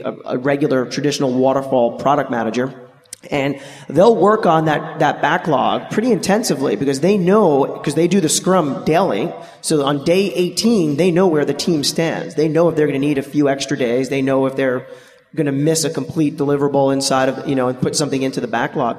a, a regular traditional waterfall product manager. And they'll work on that, that backlog pretty intensively because they know, because they do the scrum daily. So on day 18, they know where the team stands. They know if they're going to need a few extra days. They know if they're going to miss a complete deliverable inside of, you know, and put something into the backlog.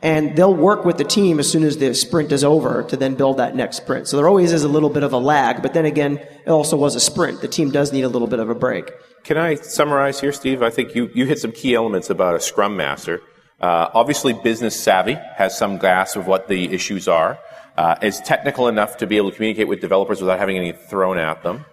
And they'll work with the team as soon as the sprint is over to then build that next sprint. So there always is a little bit of a lag, but then again, it also was a sprint. The team does need a little bit of a break. Can I summarize here, Steve? I think you, you hit some key elements about a Scrum Master. Uh, obviously, business savvy has some grasp of what the issues are. Uh, is technical enough to be able to communicate with developers without having anything thrown at them.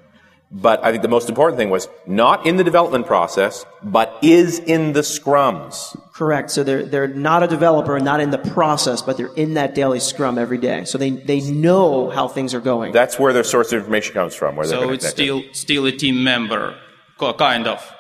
But I think the most important thing was not in the development process, but is in the scrums. Correct. So they're they're not a developer, not in the process, but they're in that daily scrum every day. So they they know how things are going. That's where their source of information comes from. Where they're So it's still still a team member, kind of,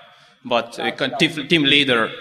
but a team team leader.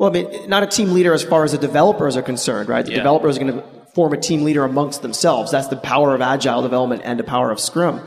Well, I mean, not a team leader as far as the developers are concerned, right? The Yeah. developers are going to form a team leader amongst themselves. That's the power of agile development and the power of Scrum.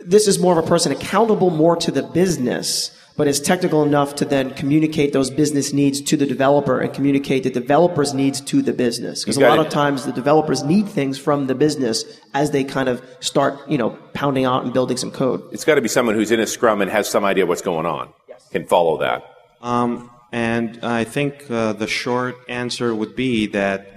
This is more of a person accountable more to the business, but is technical enough to then communicate those business needs to the developer and communicate the developer's needs to the business. Because a lot it. of times the developers need things from the business as they kind of start, you know, pounding out and building some code. It's got to be someone who's in a scrum and has some idea what's going on. Can follow that. Um, and I think uh, the short answer would be that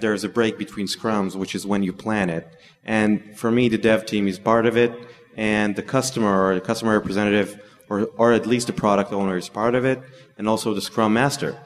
there's a break between scrums, which is when you plan it. And for me, the dev team is part of it, and the customer or the customer representative, or, or at least the product owner, is part of it, and also the scrum master.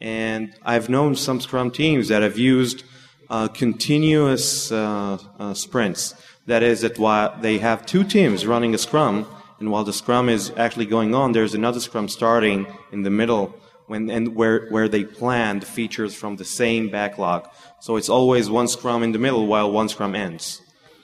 And I've known some scrum teams that have used uh, continuous uh, uh, sprints. That is, that while they have two teams running a scrum, and while the scrum is actually going on, there's another scrum starting in the middle when and where where they plan the features from the same backlog. So it's always one scrum in the middle while one scrum ends.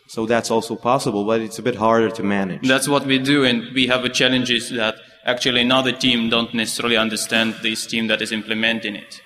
So that's also possible, but it's a bit harder to manage. That's what we do, and we have a challenge is that actually another team don't necessarily understand this team that is implementing it.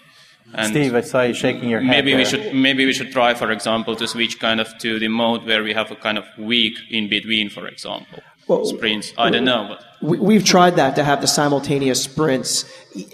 And Steve, I saw you shaking your head. maybe we should maybe we should try, for example, to switch kind of to the mode where we have a kind of week in between, for example, sprints. I don't know, but We, we've tried that to have the simultaneous sprints,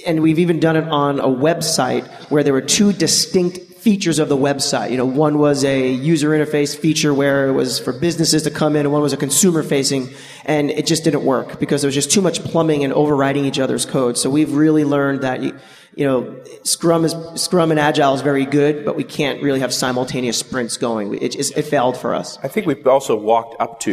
and we've even done it on a website where there were two distinct features of the website. You know, one was a user interface feature where it was for businesses to come in, and one was a consumer facing, and it just didn't work because there was just too much plumbing and overriding each other's code. So we've really learned that. You, you know, Scrum is Scrum and Agile is very good, but we can't really have simultaneous sprints going. It, just, it failed for us. I think we've also walked up to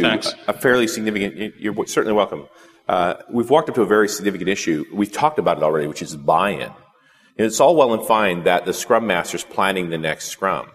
Thanks. a, a fairly significant. You're certainly welcome. Uh, we've walked up to a very significant issue. We've talked about it already, which is buy-in. And it's all well and fine that the Scrum Master is planning the next Scrum,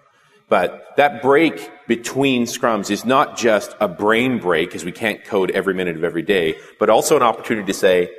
but that break between Scrums is not just a brain break because we can't code every minute of every day, but also an opportunity to say,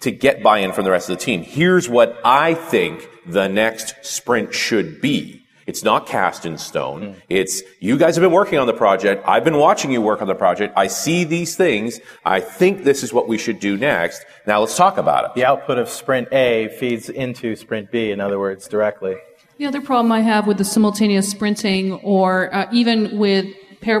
to get buy-in from the rest of the team. Here's what I think the next sprint should be. It's not cast in stone. It's you guys have been working on the project. I've been watching you work on the project. I see these things. I think this is what we should do next. Now let's talk about it. The output of sprint A feeds into sprint B, in other words, directly. The other problem I have with the simultaneous sprinting or uh, even with pair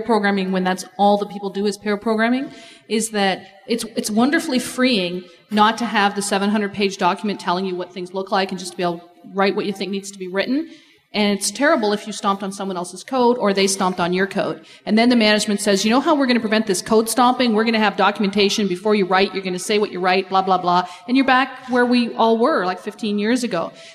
programming when that's all the people do is pair programming is that it's it's wonderfully freeing not to have the 700 page document telling you what things look like and just to be able to write what you think needs to be written and it's terrible if you stomped on someone else's code or they stomped on your code. And then the management says, you know how we're going to prevent this code stomping? We're going to have documentation before you write. You're going to say what you write, blah, blah, blah. And you're back where we all were like 15 years ago.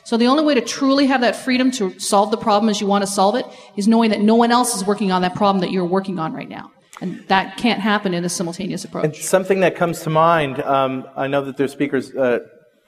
So the only way to truly have that freedom to solve the problem as you want to solve it is knowing that no one else is working on that problem that you're working on right now. And that can't happen in a simultaneous approach. And something that comes to mind, um, I know that there's speakers' uh,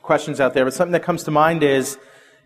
questions out there, but something that comes to mind is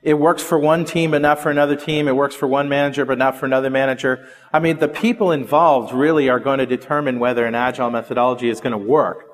it works for one team but not for another team. It works for one manager but not for another manager. I mean, the people involved really are going to determine whether an agile methodology is going to work.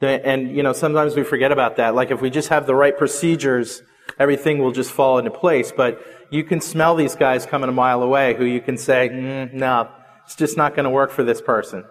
And, you know, sometimes we forget about that. Like if we just have the right procedures, everything will just fall into place. But you can smell these guys coming a mile away who you can say, mm, no, it's just not going to work for this person.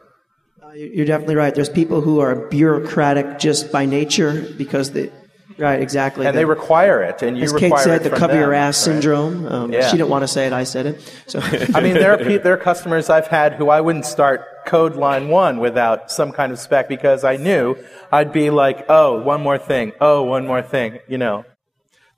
Uh, You're definitely right. There's people who are bureaucratic just by nature because they, right, exactly. And they require it, and you As require Kate said, it the from cover your ass right? syndrome. Um, Yeah. She didn't want to say it. I said it. So I mean, there are, pe- there are customers I've had who I wouldn't start code line one without some kind of spec because I knew I'd be like, oh, one more thing. Oh, one more thing. You know.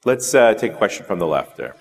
Let's uh, take a question from the left there.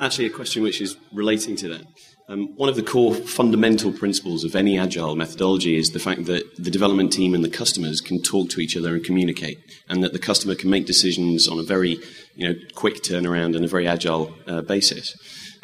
Actually, a question which is relating to that. Um, one of the core fundamental principles of any agile methodology is the fact that the development team and the customers can talk to each other and communicate, and that the customer can make decisions on a very you know, quick turnaround and a very agile uh, basis.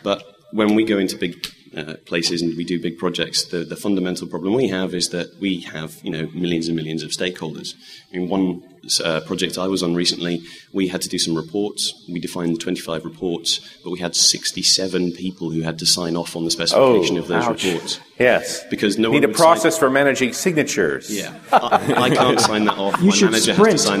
But when we go into big uh, places and we do big projects, the, the fundamental problem we have is that we have you know millions and millions of stakeholders. In one uh, project I was on recently, we had to do some reports. We defined 25 reports, but we had 67 people who had to sign off on the specification Oh, of those ouch. reports. Yes. Because no Need one a would process for managing signatures. Yeah. I, I can't sign that off. You My should manager has sprint to sign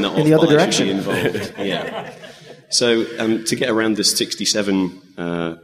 that off. in the other but I should be direction. involved. Yeah. So um, to get around this 67 uh, uh,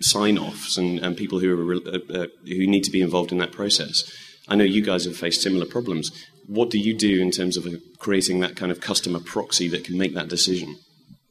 sign-offs and, and people who are re- uh, uh, who need to be involved in that process, I know you guys have faced similar problems. What do you do in terms of uh, creating that kind of customer proxy that can make that decision?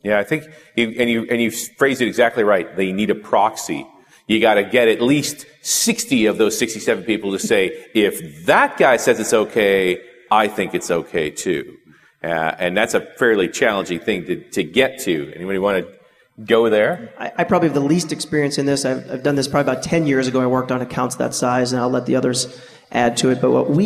Yeah, I think, you, and you and you phrased it exactly right. They need a proxy. You got to get at least sixty of those sixty-seven people to say, if that guy says it's okay, I think it's okay too. Uh, and that's a fairly challenging thing to, to get to. Anybody want to go there? I, I probably have the least experience in this. I've, I've done this probably about 10 years ago. I worked on accounts that size, and I'll let the others add to it. But what we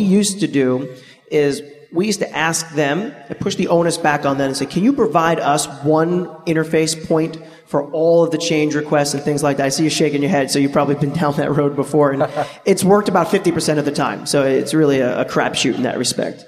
used to do is we used to ask them and push the onus back on them and say, can you provide us one interface point for all of the change requests and things like that? I see you shaking your head, so you've probably been down that road before. And it's worked about 50% of the time. So it's really a, a crapshoot in that respect.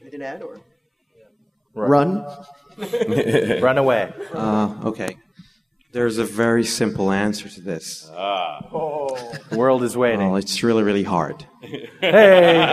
Anything to add, or? Run? Run away. Uh, okay. There's a very simple answer to this. Ah. The world is waiting. Well, it's really, really hard. Hey!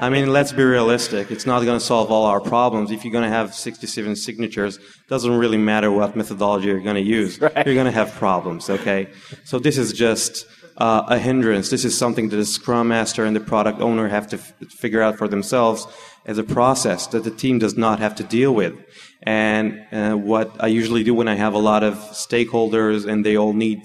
I mean, let's be realistic. It's not going to solve all our problems. If you're going to have 67 signatures, doesn't really matter what methodology you're going to use. You're going to have problems, okay? So this is just uh, a hindrance. This is something that the Scrum Master and the product owner have to f- figure out for themselves as a process that the team does not have to deal with. And uh, what I usually do when I have a lot of stakeholders and they all need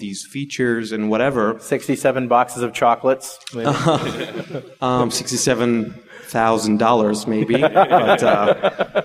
these features and whatever, 67 boxes of chocolates. um, sixty-seven thousand dollars, maybe. but uh,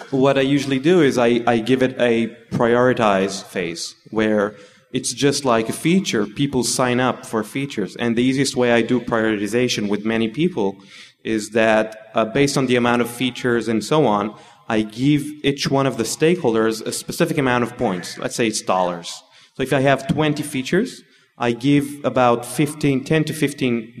what I usually do is I, I give it a prioritize phase where it's just like a feature. People sign up for features, and the easiest way I do prioritization with many people is that uh, based on the amount of features and so on, I give each one of the stakeholders a specific amount of points. Let's say it's dollars. So if I have 20 features, I give about 15, 10 to 15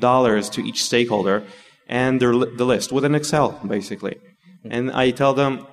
dollars to each stakeholder and their, the list with an Excel, basically. And I tell them,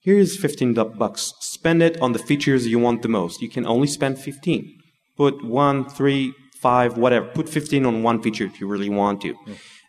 here's 15 du- bucks. Spend it on the features you want the most. You can only spend 15. Put one, three, five, whatever. Put 15 on one feature if you really want to.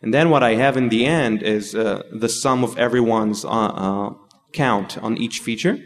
And then what I have in the end is uh, the sum of everyone's uh, uh, count on each feature.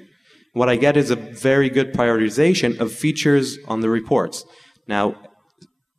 What I get is a very good prioritization of features on the reports. Now,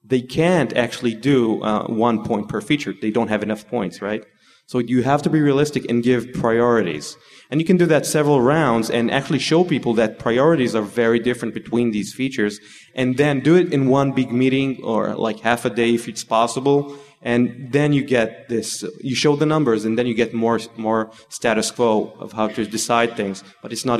they can't actually do uh, one point per feature. They don't have enough points, right? So you have to be realistic and give priorities. And you can do that several rounds and actually show people that priorities are very different between these features and then do it in one big meeting or like half a day if it's possible. And then you get this, you show the numbers and then you get more, more status quo of how to decide things. But it's not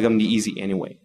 going to be easy anyway.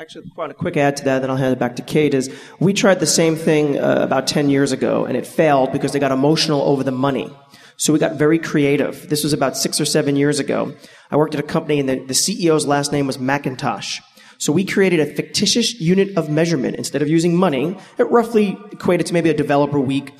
Actually, a quick add to that, then I'll hand it back to Kate. Is we tried the same thing uh, about 10 years ago, and it failed because they got emotional over the money. So we got very creative. This was about six or seven years ago. I worked at a company, and the, the CEO's last name was Macintosh. So we created a fictitious unit of measurement instead of using money. It roughly equated to maybe a developer week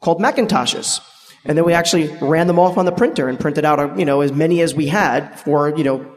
called Macintoshes. And then we actually ran them off on the printer and printed out, uh, you know, as many as we had for, you know,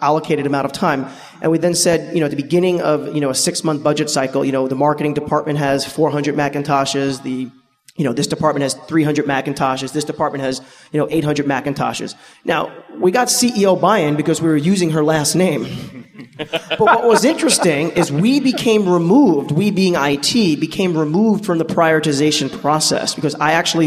allocated amount of time. And we then said, you know, at the beginning of, you know, a six month budget cycle, you know, the marketing department has 400 Macintoshes, the you know, this department has 300 Macintoshes. This department has, you know, 800 Macintoshes. Now, we got CEO buy-in because we were using her last name. but what was interesting is we became removed, we being IT, became removed from the prioritization process because I actually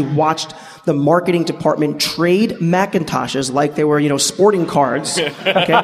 watched the marketing department trade Macintoshes like they were, you know, sporting cards. Okay?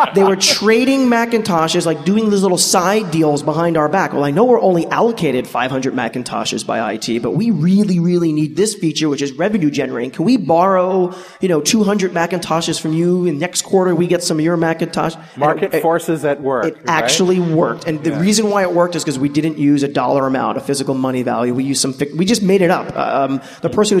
they were trading Macintoshes, like doing these little side deals behind our back. Well, I know we're only allocated 500 Macintoshes by IT, but we really, really need this feature, which is revenue generating. Can we borrow, you know, 200 Macintoshes from you and next quarter we get some of your Macintosh? Market it- forces at work. It right? actually worked. And the reason why it worked is because we didn't use a dollar amount, a physical money value. We used some, fic- we just made it up. Um, the person who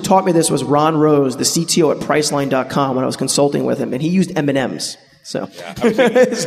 taught me this was Ron Rose, the CTO at Priceline.com when I was consulting with him, and he used M&Ms. So I was thinking, I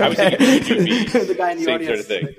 was thinking B2B. the guy in the Same audience. sort of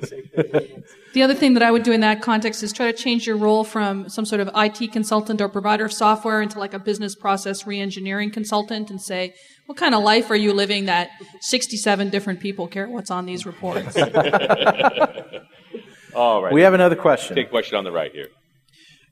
thing. The other thing that I would do in that context is try to change your role from some sort of IT consultant or provider of software into like a business process reengineering consultant and say, what kind of life are you living that 67 different people care what's on these reports? All right. We have another question. Take question on the right here.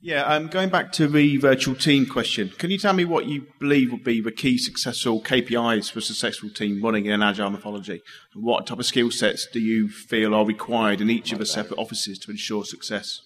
Yeah, um, going back to the virtual team question, can you tell me what you believe would be the key successful KPIs for a successful team running in an agile methodology? And what type of skill sets do you feel are required in each of the separate offices to ensure success?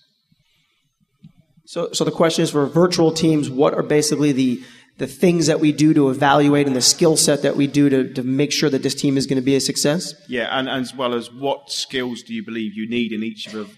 So, so the question is for virtual teams, what are basically the the things that we do to evaluate and the skill set that we do to, to make sure that this team is going to be a success? Yeah, and, and as well as what skills do you believe you need in each of the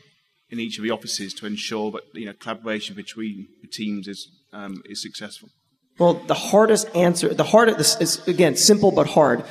in each of the offices to ensure that you know collaboration between the teams is um, is successful? Well, the hardest answer, the hardest is again simple but hard.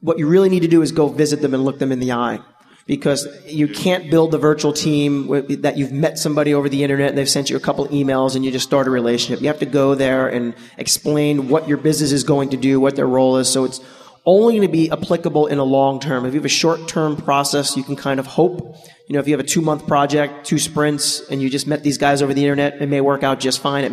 What you really need to do is go visit them and look them in the eye. Because you can't build the virtual team that you've met somebody over the internet and they've sent you a couple emails and you just start a relationship. You have to go there and explain what your business is going to do, what their role is. So it's only going to be applicable in a long term. If you have a short term process, you can kind of hope. You know, if you have a two month project, two sprints, and you just met these guys over the internet, it may work out just fine. It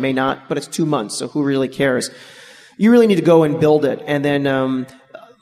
may not, but it's two months, so who really cares? You really need to go and build it. And then, um,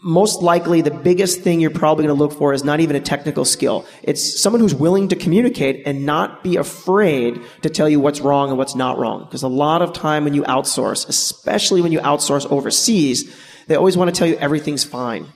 most likely the biggest thing you're probably going to look for is not even a technical skill. It's someone who's willing to communicate and not be afraid to tell you what's wrong and what's not wrong. Because a lot of time when you outsource, especially when you outsource overseas, they always want to tell you everything's fine.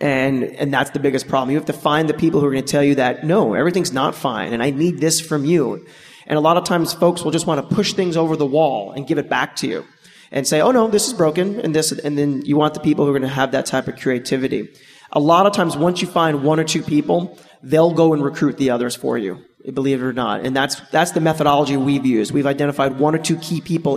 And, and that's the biggest problem. You have to find the people who are going to tell you that, no, everything's not fine and I need this from you. And a lot of times folks will just want to push things over the wall and give it back to you and say, oh no, this is broken and this, and then you want the people who are going to have that type of creativity. A lot of times once you find one or two people, they'll go and recruit the others for you. Believe it or not. And that's, that's the methodology we've used. We've identified one or two key people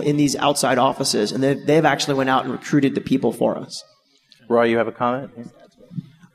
in these outside offices and they've, they've actually went out and recruited the people for us. Roy, you have a comment?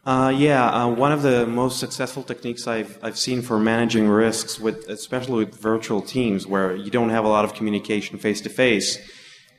Uh, yeah, uh, one of the most successful techniques I've, I've seen for managing risks, with, especially with virtual teams where you don't have a lot of communication face to face,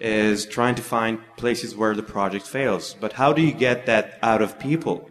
is trying to find places where the project fails. But how do you get that out of people?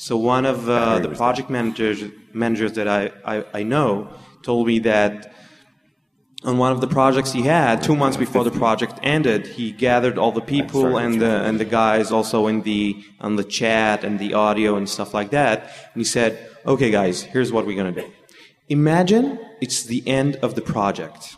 So one of uh, the project managers managers that I, I, I know told me that on one of the projects he had, two months before the project ended, he gathered all the people and the and the guys also in the on the chat and the audio and stuff like that. And he said, "Okay, guys, here's what we're gonna do. Imagine it's the end of the project,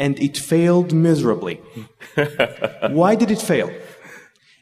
and it failed miserably. Why did it fail?"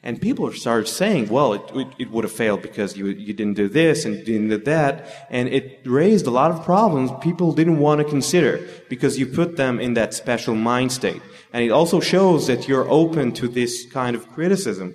And people started saying, well, it, it, it would have failed because you, you didn't do this and didn't do that. And it raised a lot of problems people didn't want to consider because you put them in that special mind state. And it also shows that you're open to this kind of criticism.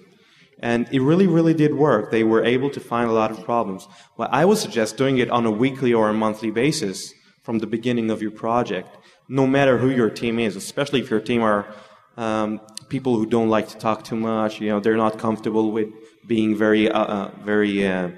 And it really, really did work. They were able to find a lot of problems. Well, I would suggest doing it on a weekly or a monthly basis from the beginning of your project, no matter who your team is, especially if your team are um, people who don't like to talk too much. You know, they're not comfortable with being very, uh, uh, very, uh,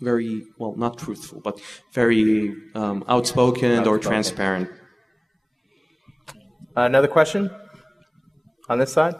very well, not truthful, but very um, outspoken or transparent. another question on this side?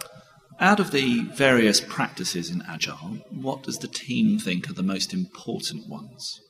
Out of the various practices in Agile, what does the team think are the most important ones?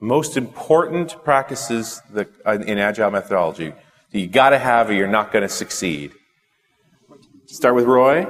Most important practices that, uh, in agile methodology that you got to have or you're not going to succeed. Start with Roy.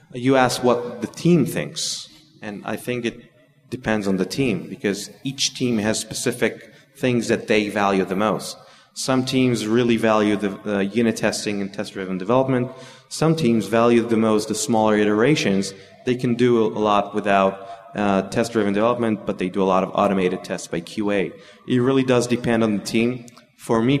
You asked what the team thinks, and I think it depends on the team because each team has specific things that they value the most. Some teams really value the uh, unit testing and test driven development. Some teams value the most the smaller iterations. They can do a lot without uh, test driven development, but they do a lot of automated tests by QA. It really does depend on the team. For me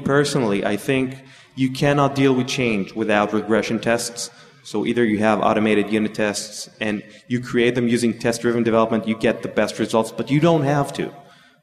personally, I think you cannot deal with change without regression tests. So either you have automated unit tests and you create them using test driven development, you get the best results, but you don't have to.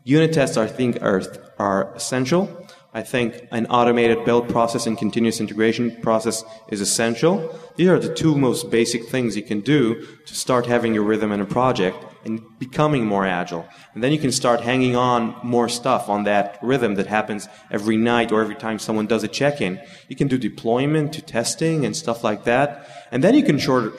Unit tests, I think, are, are essential. I think an automated build process and continuous integration process is essential. These are the two most basic things you can do to start having your rhythm in a project and becoming more agile. And then you can start hanging on more stuff on that rhythm that happens every night or every time someone does a check-in. You can do deployment to testing and stuff like that. And then you can short,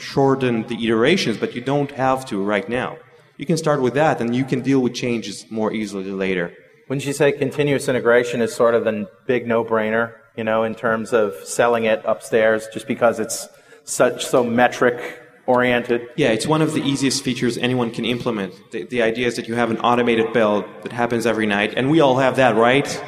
shorten the iterations, but you don't have to right now. you can start with that, and you can deal with changes more easily later. Wouldn't you say continuous integration is sort of the big no-brainer, you know, in terms of selling it upstairs, just because it's such so metric oriented? Yeah, it's one of the easiest features anyone can implement. The, the idea is that you have an automated build that happens every night, and we all have that, right?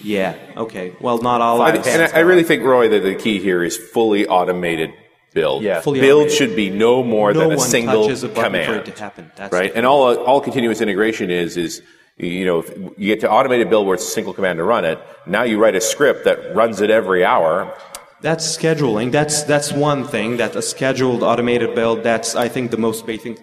Yeah. Okay. Well, not all. I, of us. and I, I really think, Roy, that the key here is fully automated build. Yeah. Fully build automated. should be no more No than a one single touches a button command. for it to happen. That's right? And all all continuous integration is is you know you get to automated build where it's a single command to run it. Now you write a script that runs it every hour. That's scheduling. That's that's one thing. That a scheduled automated build. That's I think the most basic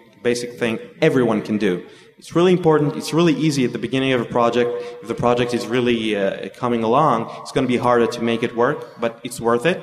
basic thing everyone can do. It's really important. It's really easy at the beginning of a project. If the project is really uh, coming along, it's going to be harder to make it work, but it's worth it.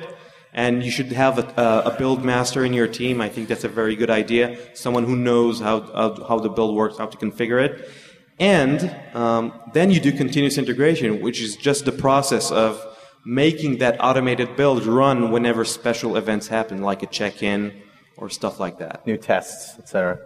And you should have a, a build master in your team. I think that's a very good idea. Someone who knows how how, how the build works, how to configure it. And um, then you do continuous integration, which is just the process of making that automated build run whenever special events happen, like a check-in or stuff like that. New tests, etc.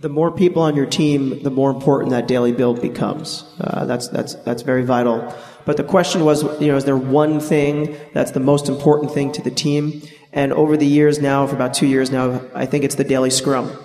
the more people on your team, the more important that daily build becomes. Uh, that's that's that's very vital. But the question was, you know, is there one thing that's the most important thing to the team? And over the years now, for about two years now, I think it's the daily scrum.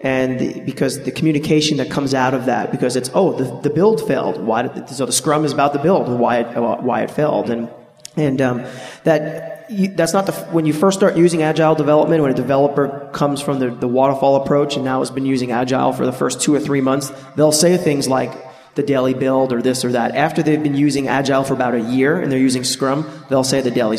And the, because the communication that comes out of that, because it's oh the, the build failed. Why did, so the scrum is about the build, why it, why it failed, and and um, that you, that's not the when you first start using agile development when a developer comes from the, the waterfall approach and now has been using agile for the first two or three months they'll say things like the daily build or this or that. After they've been using agile for about a year and they're using scrum they'll say the daily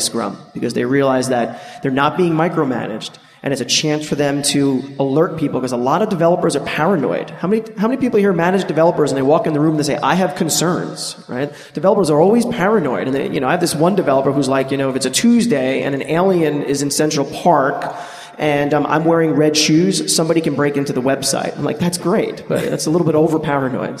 scrum because they realize that they're not being micromanaged and it's a chance for them to alert people because a lot of developers are paranoid. How many how many people here manage developers and they walk in the room and they say, "I have concerns." Right? Developers are always paranoid, and they, you know, I have this one developer who's like, you know, if it's a Tuesday and an alien is in Central Park. And um, I'm wearing red shoes. Somebody can break into the website. I'm like, that's great, but that's a little bit over paranoid.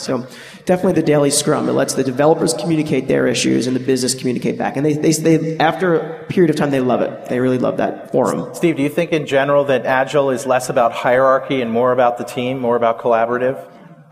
So, definitely the daily scrum. It lets the developers communicate their issues and the business communicate back. And they, they, they after a period of time, they love it. They really love that forum. Steve, do you think in general that Agile is less about hierarchy and more about the team, more about collaborative?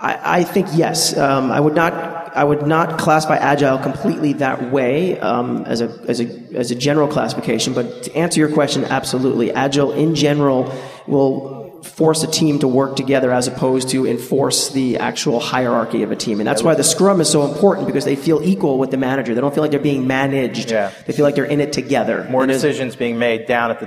I, I think yes. Um, I would not. I would not classify agile completely that way um, as a as a as a general classification. But to answer your question, absolutely, agile in general will force a team to work together as opposed to enforce the actual hierarchy of a team. And that's why the scrum is so important because they feel equal with the manager. They don't feel like they're being managed. Yeah. They feel like they're in it together. More And decisions being made down at the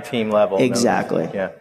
team level. Exactly. Yeah.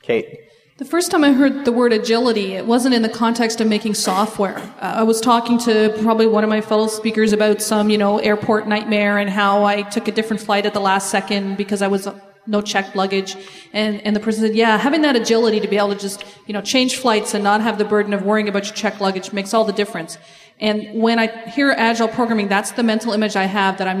Kate. The first time I heard the word agility, it wasn't in the context of making software. Uh, I was talking to probably one of my fellow speakers about some, you know, airport nightmare and how I took a different flight at the last second because I was uh, no checked luggage. And, and the person said, yeah, having that agility to be able to just, you know, change flights and not have the burden of worrying about your checked luggage makes all the difference. And when I hear agile programming, that's the mental image I have that I'm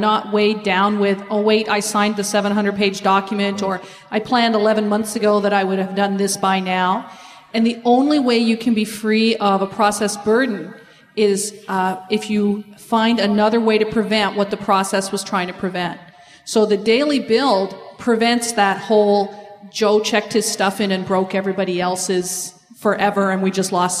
not weighed down with, oh wait, I signed the 700 page document or I planned 11 months ago that I would have done this by now. And the only way you can be free of a process burden is uh, if you find another way to prevent what the process was trying to prevent. So the daily build prevents that whole Joe checked his stuff in and broke everybody else's forever and we just lost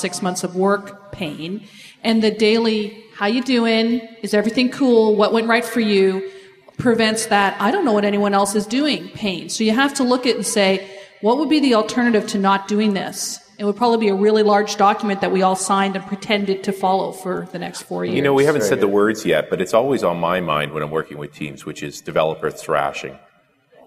six months of work pain. And the daily, how you doing? Is everything cool? What went right for you? Prevents that, I don't know what anyone else is doing pain. So you have to look at it and say, what would be the alternative to not doing this? It would probably be a really large document that we all signed and pretended to follow for the next four years. You know, we haven't said the words yet, but it's always on my mind when I'm working with teams, which is developer thrashing.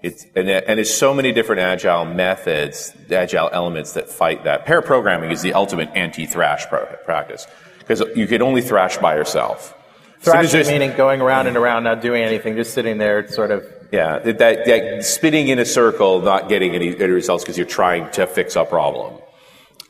It's, and, and there's so many different agile methods, agile elements that fight that. Pair programming is the ultimate anti-thrash practice because you could only thrash by yourself. As soon as Thrashing meaning going around and around, not doing anything, just sitting there, sort of. Yeah, that, that, that spinning in a circle, not getting any, any results because you're trying to fix a problem.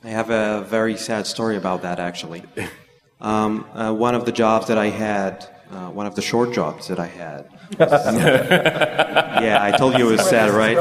I have a very sad story about that, actually. Um, uh, one of the jobs that I had, uh, one of the short jobs that I had. yeah, I told you it was sad, right?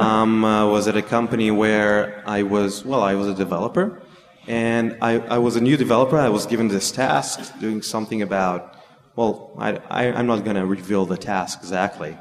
Um, uh, was at a company where I was, well, I was a developer, and I, I was a new developer. I was given this task, doing something about, well, I, I, I'm not going to reveal the task exactly.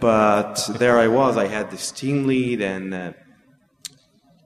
But there I was. I had this team lead, and uh,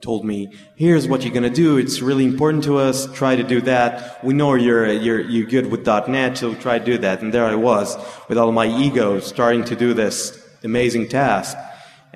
told me, "Here's what you're gonna do. It's really important to us. Try to do that. We know you're you're you're good with .NET, so try to do that." And there I was with all my ego, starting to do this amazing task.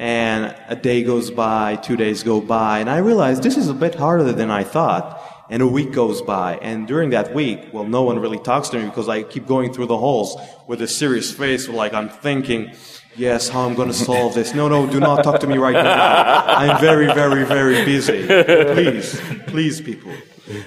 And a day goes by, two days go by, and I realize this is a bit harder than I thought. And a week goes by, and during that week, well, no one really talks to me because I keep going through the halls with a serious face, like I'm thinking, yes, how I'm going to solve this. No, no, do not talk to me right now. I'm very, very, very busy. Please, please, people.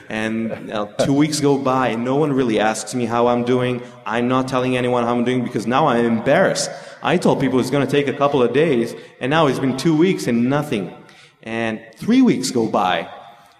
And uh, two weeks go by, and no one really asks me how I'm doing. I'm not telling anyone how I'm doing because now I'm embarrassed. I told people it's going to take a couple of days, and now it's been two weeks and nothing. And three weeks go by,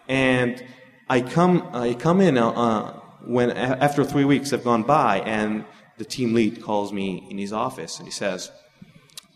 and I come, I come in uh, uh, when after three weeks have gone by, and the team lead calls me in his office, and he says,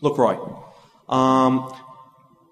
"Look, Roy, um,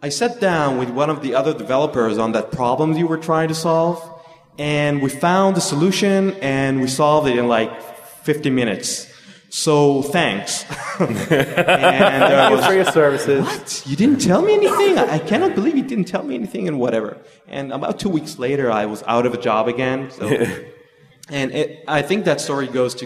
I sat down with one of the other developers on that problem you were trying to solve, and we found the solution, and we solved it in like 50 minutes." So thanks. and Thank you for your services. What? You didn't tell me anything? I, I cannot believe you didn't tell me anything and whatever. And about two weeks later, I was out of a job again. So, and it, I think that story goes to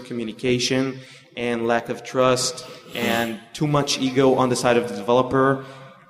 communication and lack of trust and too much ego on the side of the developer.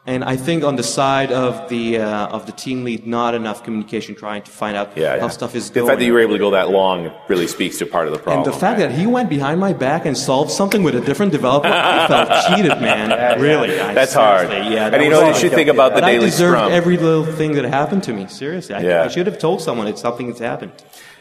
And I think on the side of the uh, of the team lead, not enough communication, trying to find out Yeah, how yeah. stuff is The going. The fact that you were able to go that long really speaks to part of the problem. And the fact that he went behind my back and solved something with a different developer, I felt cheated, man. really. I- That's hard. Yeah, And you know, was- you should think about the But daily I deserved scrum. every little thing that happened to me. Seriously. I, Yeah. I should have told someone it's something that's happened.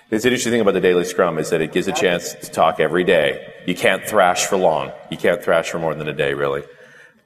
It's interesting thing about the daily scrum is that it gives a chance to talk every day. You can't thrash for long. You can't thrash for more than a day, really.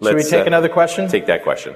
Should we take another question? Take that question.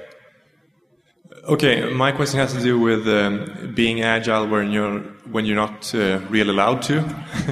Okay, my question has to do with um, being agile when you're when you're not uh, really allowed to.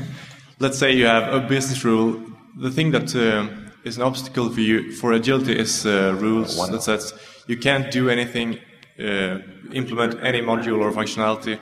Let's say you have a business rule. The thing that uh, is an obstacle for you for agility is uh, rules that says you can't do anything, uh, implement any module or functionality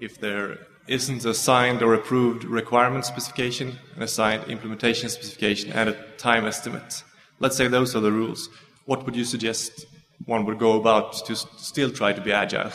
if there isn't a signed or approved requirement specification, an assigned implementation specification, and a time estimate. Let's say those are the rules. What would you suggest one would go about to still try to be agile?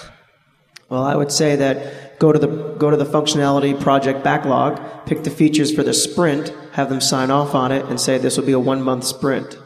Well, I would say that go to the go to the functionality project backlog, pick the features for the sprint, have them sign off on it, and say this will be a one month sprint.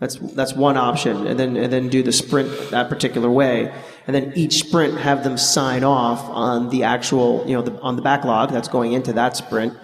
That's that's one option, and then and then do the sprint that particular way, and then each sprint have them sign off on the actual you know the, on the backlog that's going into that sprint,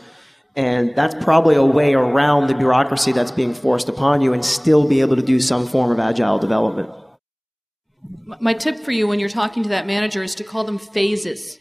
and that's probably a way around the bureaucracy that's being forced upon you, and still be able to do some form of agile development. My tip for you when you're talking to that manager is to call them phases.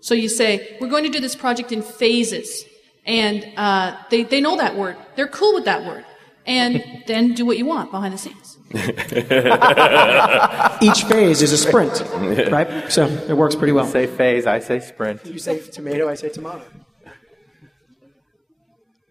So you say, we're going to do this project in phases. And uh, they, they know that word. They're cool with that word. And then do what you want behind the scenes. Each phase is a sprint, right? So it works pretty well. You Say phase, I say sprint. You say tomato, I say tomato.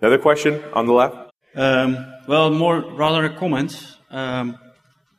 Another question on the left? Um, well, more rather a comment. Um,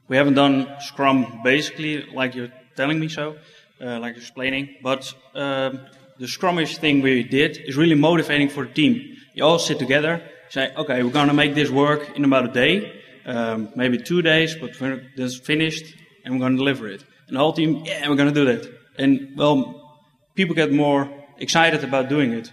we haven't done Scrum basically like you're telling me so, uh, like explaining. But um, the Scrumish thing we did is really motivating for the team. You all sit together, say, okay, we're going to make this work in about a day, um, maybe two days, but when is finished, and we're going to deliver it. And the whole team, yeah, we're going to do that. And well, people get more excited about doing it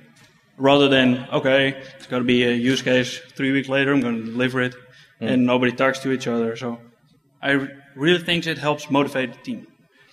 rather than okay, it's going to be a use case three weeks later. I'm going to deliver it, Mm. and nobody talks to each other. So I really think it helps motivate the team.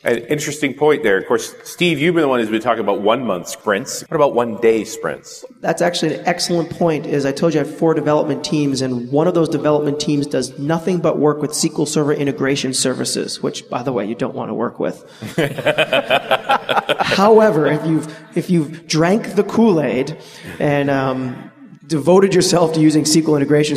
An interesting point there. Of course, Steve, you've been the one who's been talking about one month sprints. What about one day sprints? That's actually an excellent point. Is I told you I have four development teams, and one of those development teams does nothing but work with SQL Server integration services, which, by the way, you don't want to work with. However, if you've if you've drank the Kool Aid and um, devoted yourself to using SQL integration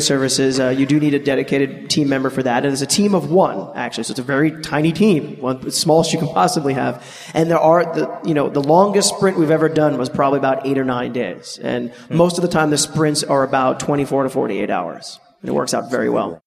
services, uh, you do need a dedicated team member for that. And it's a team of one, actually. So it's a very tiny team, one the smallest you can possibly have. And there are the you know the longest sprint we've ever done was probably about eight or nine days, and most of the time the sprints are about 24 to 48 hours, and it works out very well.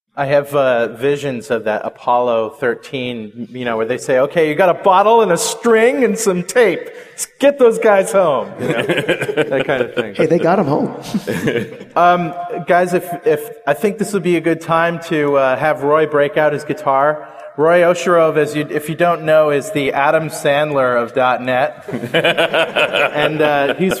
I have uh, visions of that Apollo 13, you know, where they say, okay, you got a bottle and a string and some tape. Just get those guys home. You know? that kind of thing. Hey, they got them home. um, guys, if, if I think this would be a good time to uh, have Roy break out his guitar. Roy Osherove, as you, if you don't know, is the Adam Sandler of .NET, and uh, he's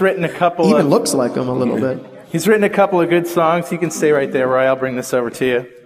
written a couple. Even of, looks like him a little bit. He's written a couple of good songs. You can stay right there, Roy. I'll bring this over to you.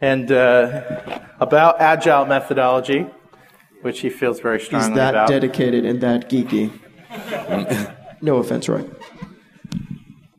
And uh, about agile methodology, which he feels very strongly about. He's that about. dedicated and that geeky. no offense, Roy.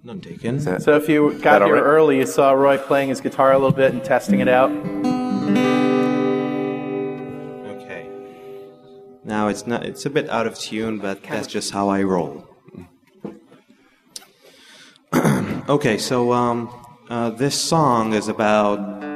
None taken. So if you got here right? early, you saw Roy playing his guitar a little bit and testing it out. Okay. Now it's not. It's a bit out of tune, but that's just how I roll. okay, so um, uh, this song is about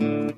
uh,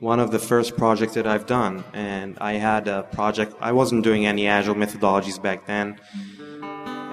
one of the first projects that I've done, and I had a project. I wasn't doing any agile methodologies back then,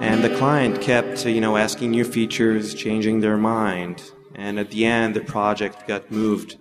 and the client kept, you know, asking new features, changing their mind, and at the end, the project got moved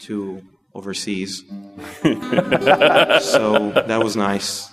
to overseas. so that was nice.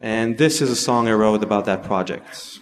And this is a song I wrote about that project.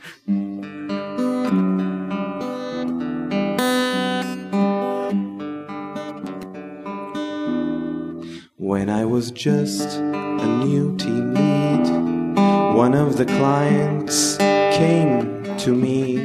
When I was just a new team lead, one of the clients came to me.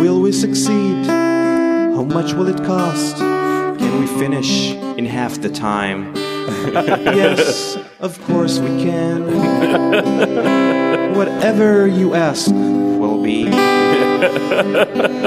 Will we succeed? How much will it cost? Can we finish in half the time? yes, of course we can. Whatever you ask will be.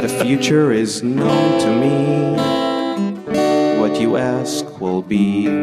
The future is known to me. You ask will be.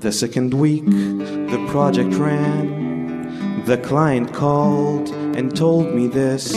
The second week the project ran, the client called and told me this.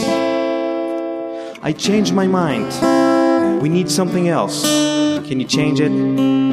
I changed my mind. We need something else. Can you change it?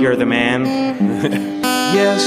You're the man. yes,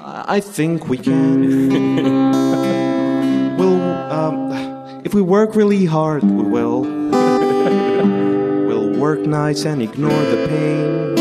I think we can. if we work really hard, we will. we'll work nights and ignore the pain.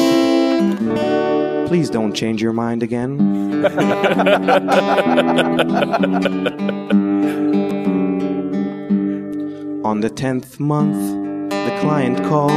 Please don't change your mind again. On the tenth month, the client called,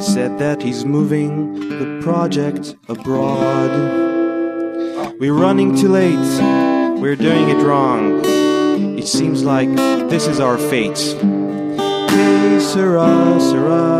said that he's moving the project abroad. We're running too late, we're doing it wrong. It seems like this is our fate. Hey, Sarah, Sarah,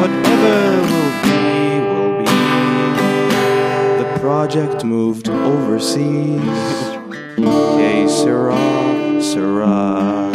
whatever will be, will be. The project moved overseas. Okay, Sarah, Sarah.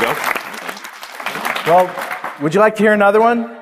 Go. Well, would you like to hear another one?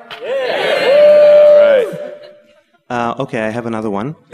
Uh, okay, I have another one.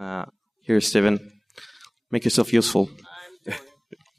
uh, here, Steven. Make yourself useful.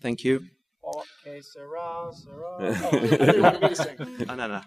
Thank you. Okay, Sarah, Oh, no, no.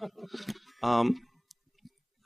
Um,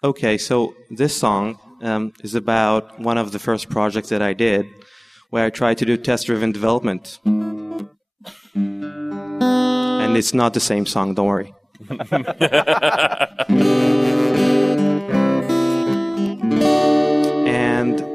okay, so this song um, is about one of the first projects that I did where I tried to do test driven development. And it's not the same song, don't worry.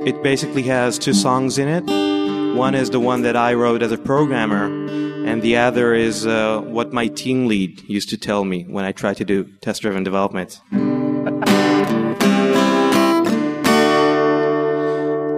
it basically has two songs in it. One is the one that I wrote as a programmer, and the other is uh, what my team lead used to tell me when I tried to do test driven development.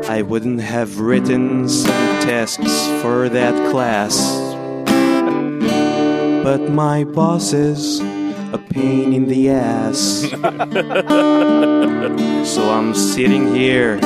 I wouldn't have written some tests for that class, but my boss is a pain in the ass. so I'm sitting here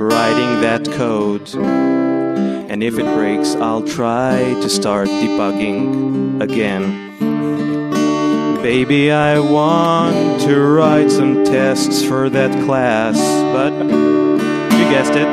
writing that code. And if it breaks, I'll try to start debugging again. Baby, I want to write some tests for that class, but you guessed it.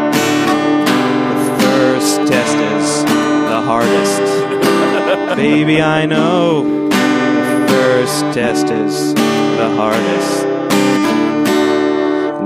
The first test is the hardest. Baby, I know the first test is the hardest.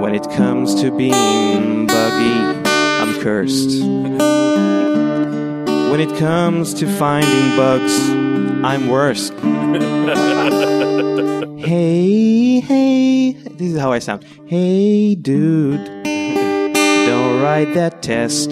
When it comes to being buggy, I'm cursed. When it comes to finding bugs, I'm worst. Hey, hey, this is how I sound. Hey, dude, don't write that test.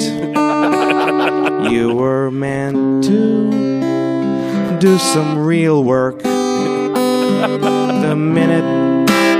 You were meant to do some real work. The minute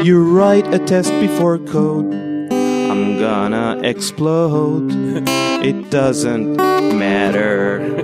you write a test before code, I'm gonna explode. It doesn't matter.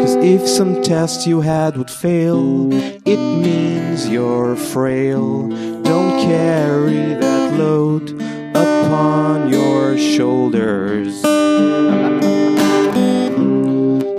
Cause if some test you had would fail, it means you're frail. Don't carry that load upon your shoulders.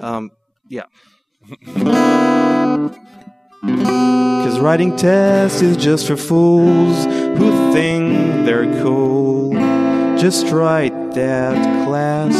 Um, yeah. Cause writing tests is just for fools who think they're cool. Just write that class,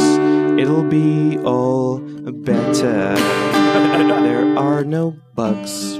it'll be all better. there are no bugs,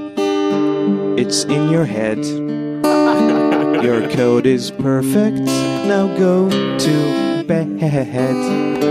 it's in your head. Your code is perfect, now go to bed.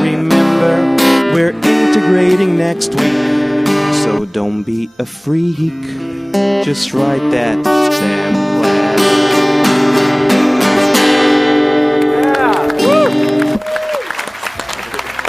Remember, we're integrating next week, don't be a freak. Just write that damn class.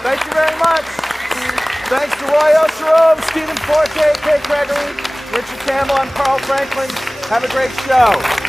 Thank you very much. Thanks to Roy Osherove, Stephen Forte, Kate Gregory, Richard Campbell, and Carl Franklin. Have a great show.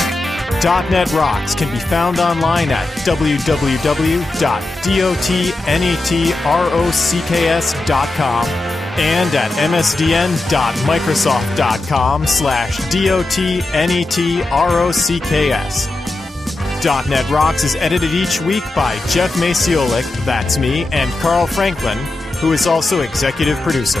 .NET Rocks can be found online at www.dotnetrocks.com and at msdn.microsoft.com slash dotnetrocks. .NET Rocks is edited each week by Jeff Maciolik, that's me, and Carl Franklin, who is also executive producer.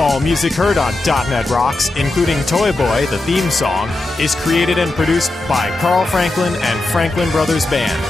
All music heard on .NET Rocks, including Toy Boy, the theme song, is created and produced by Carl Franklin and Franklin Brothers Band.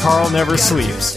Carl never sleeps.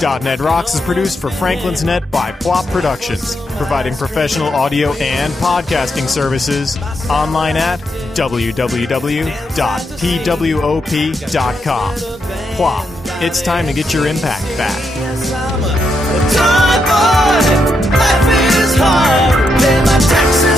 .NET Rocks is produced for Franklin's Net by PWOP Productions, providing professional audio and podcasting services online at www.pwop.com. PWOP, it's time to get your impact back. Hard. Pay my taxes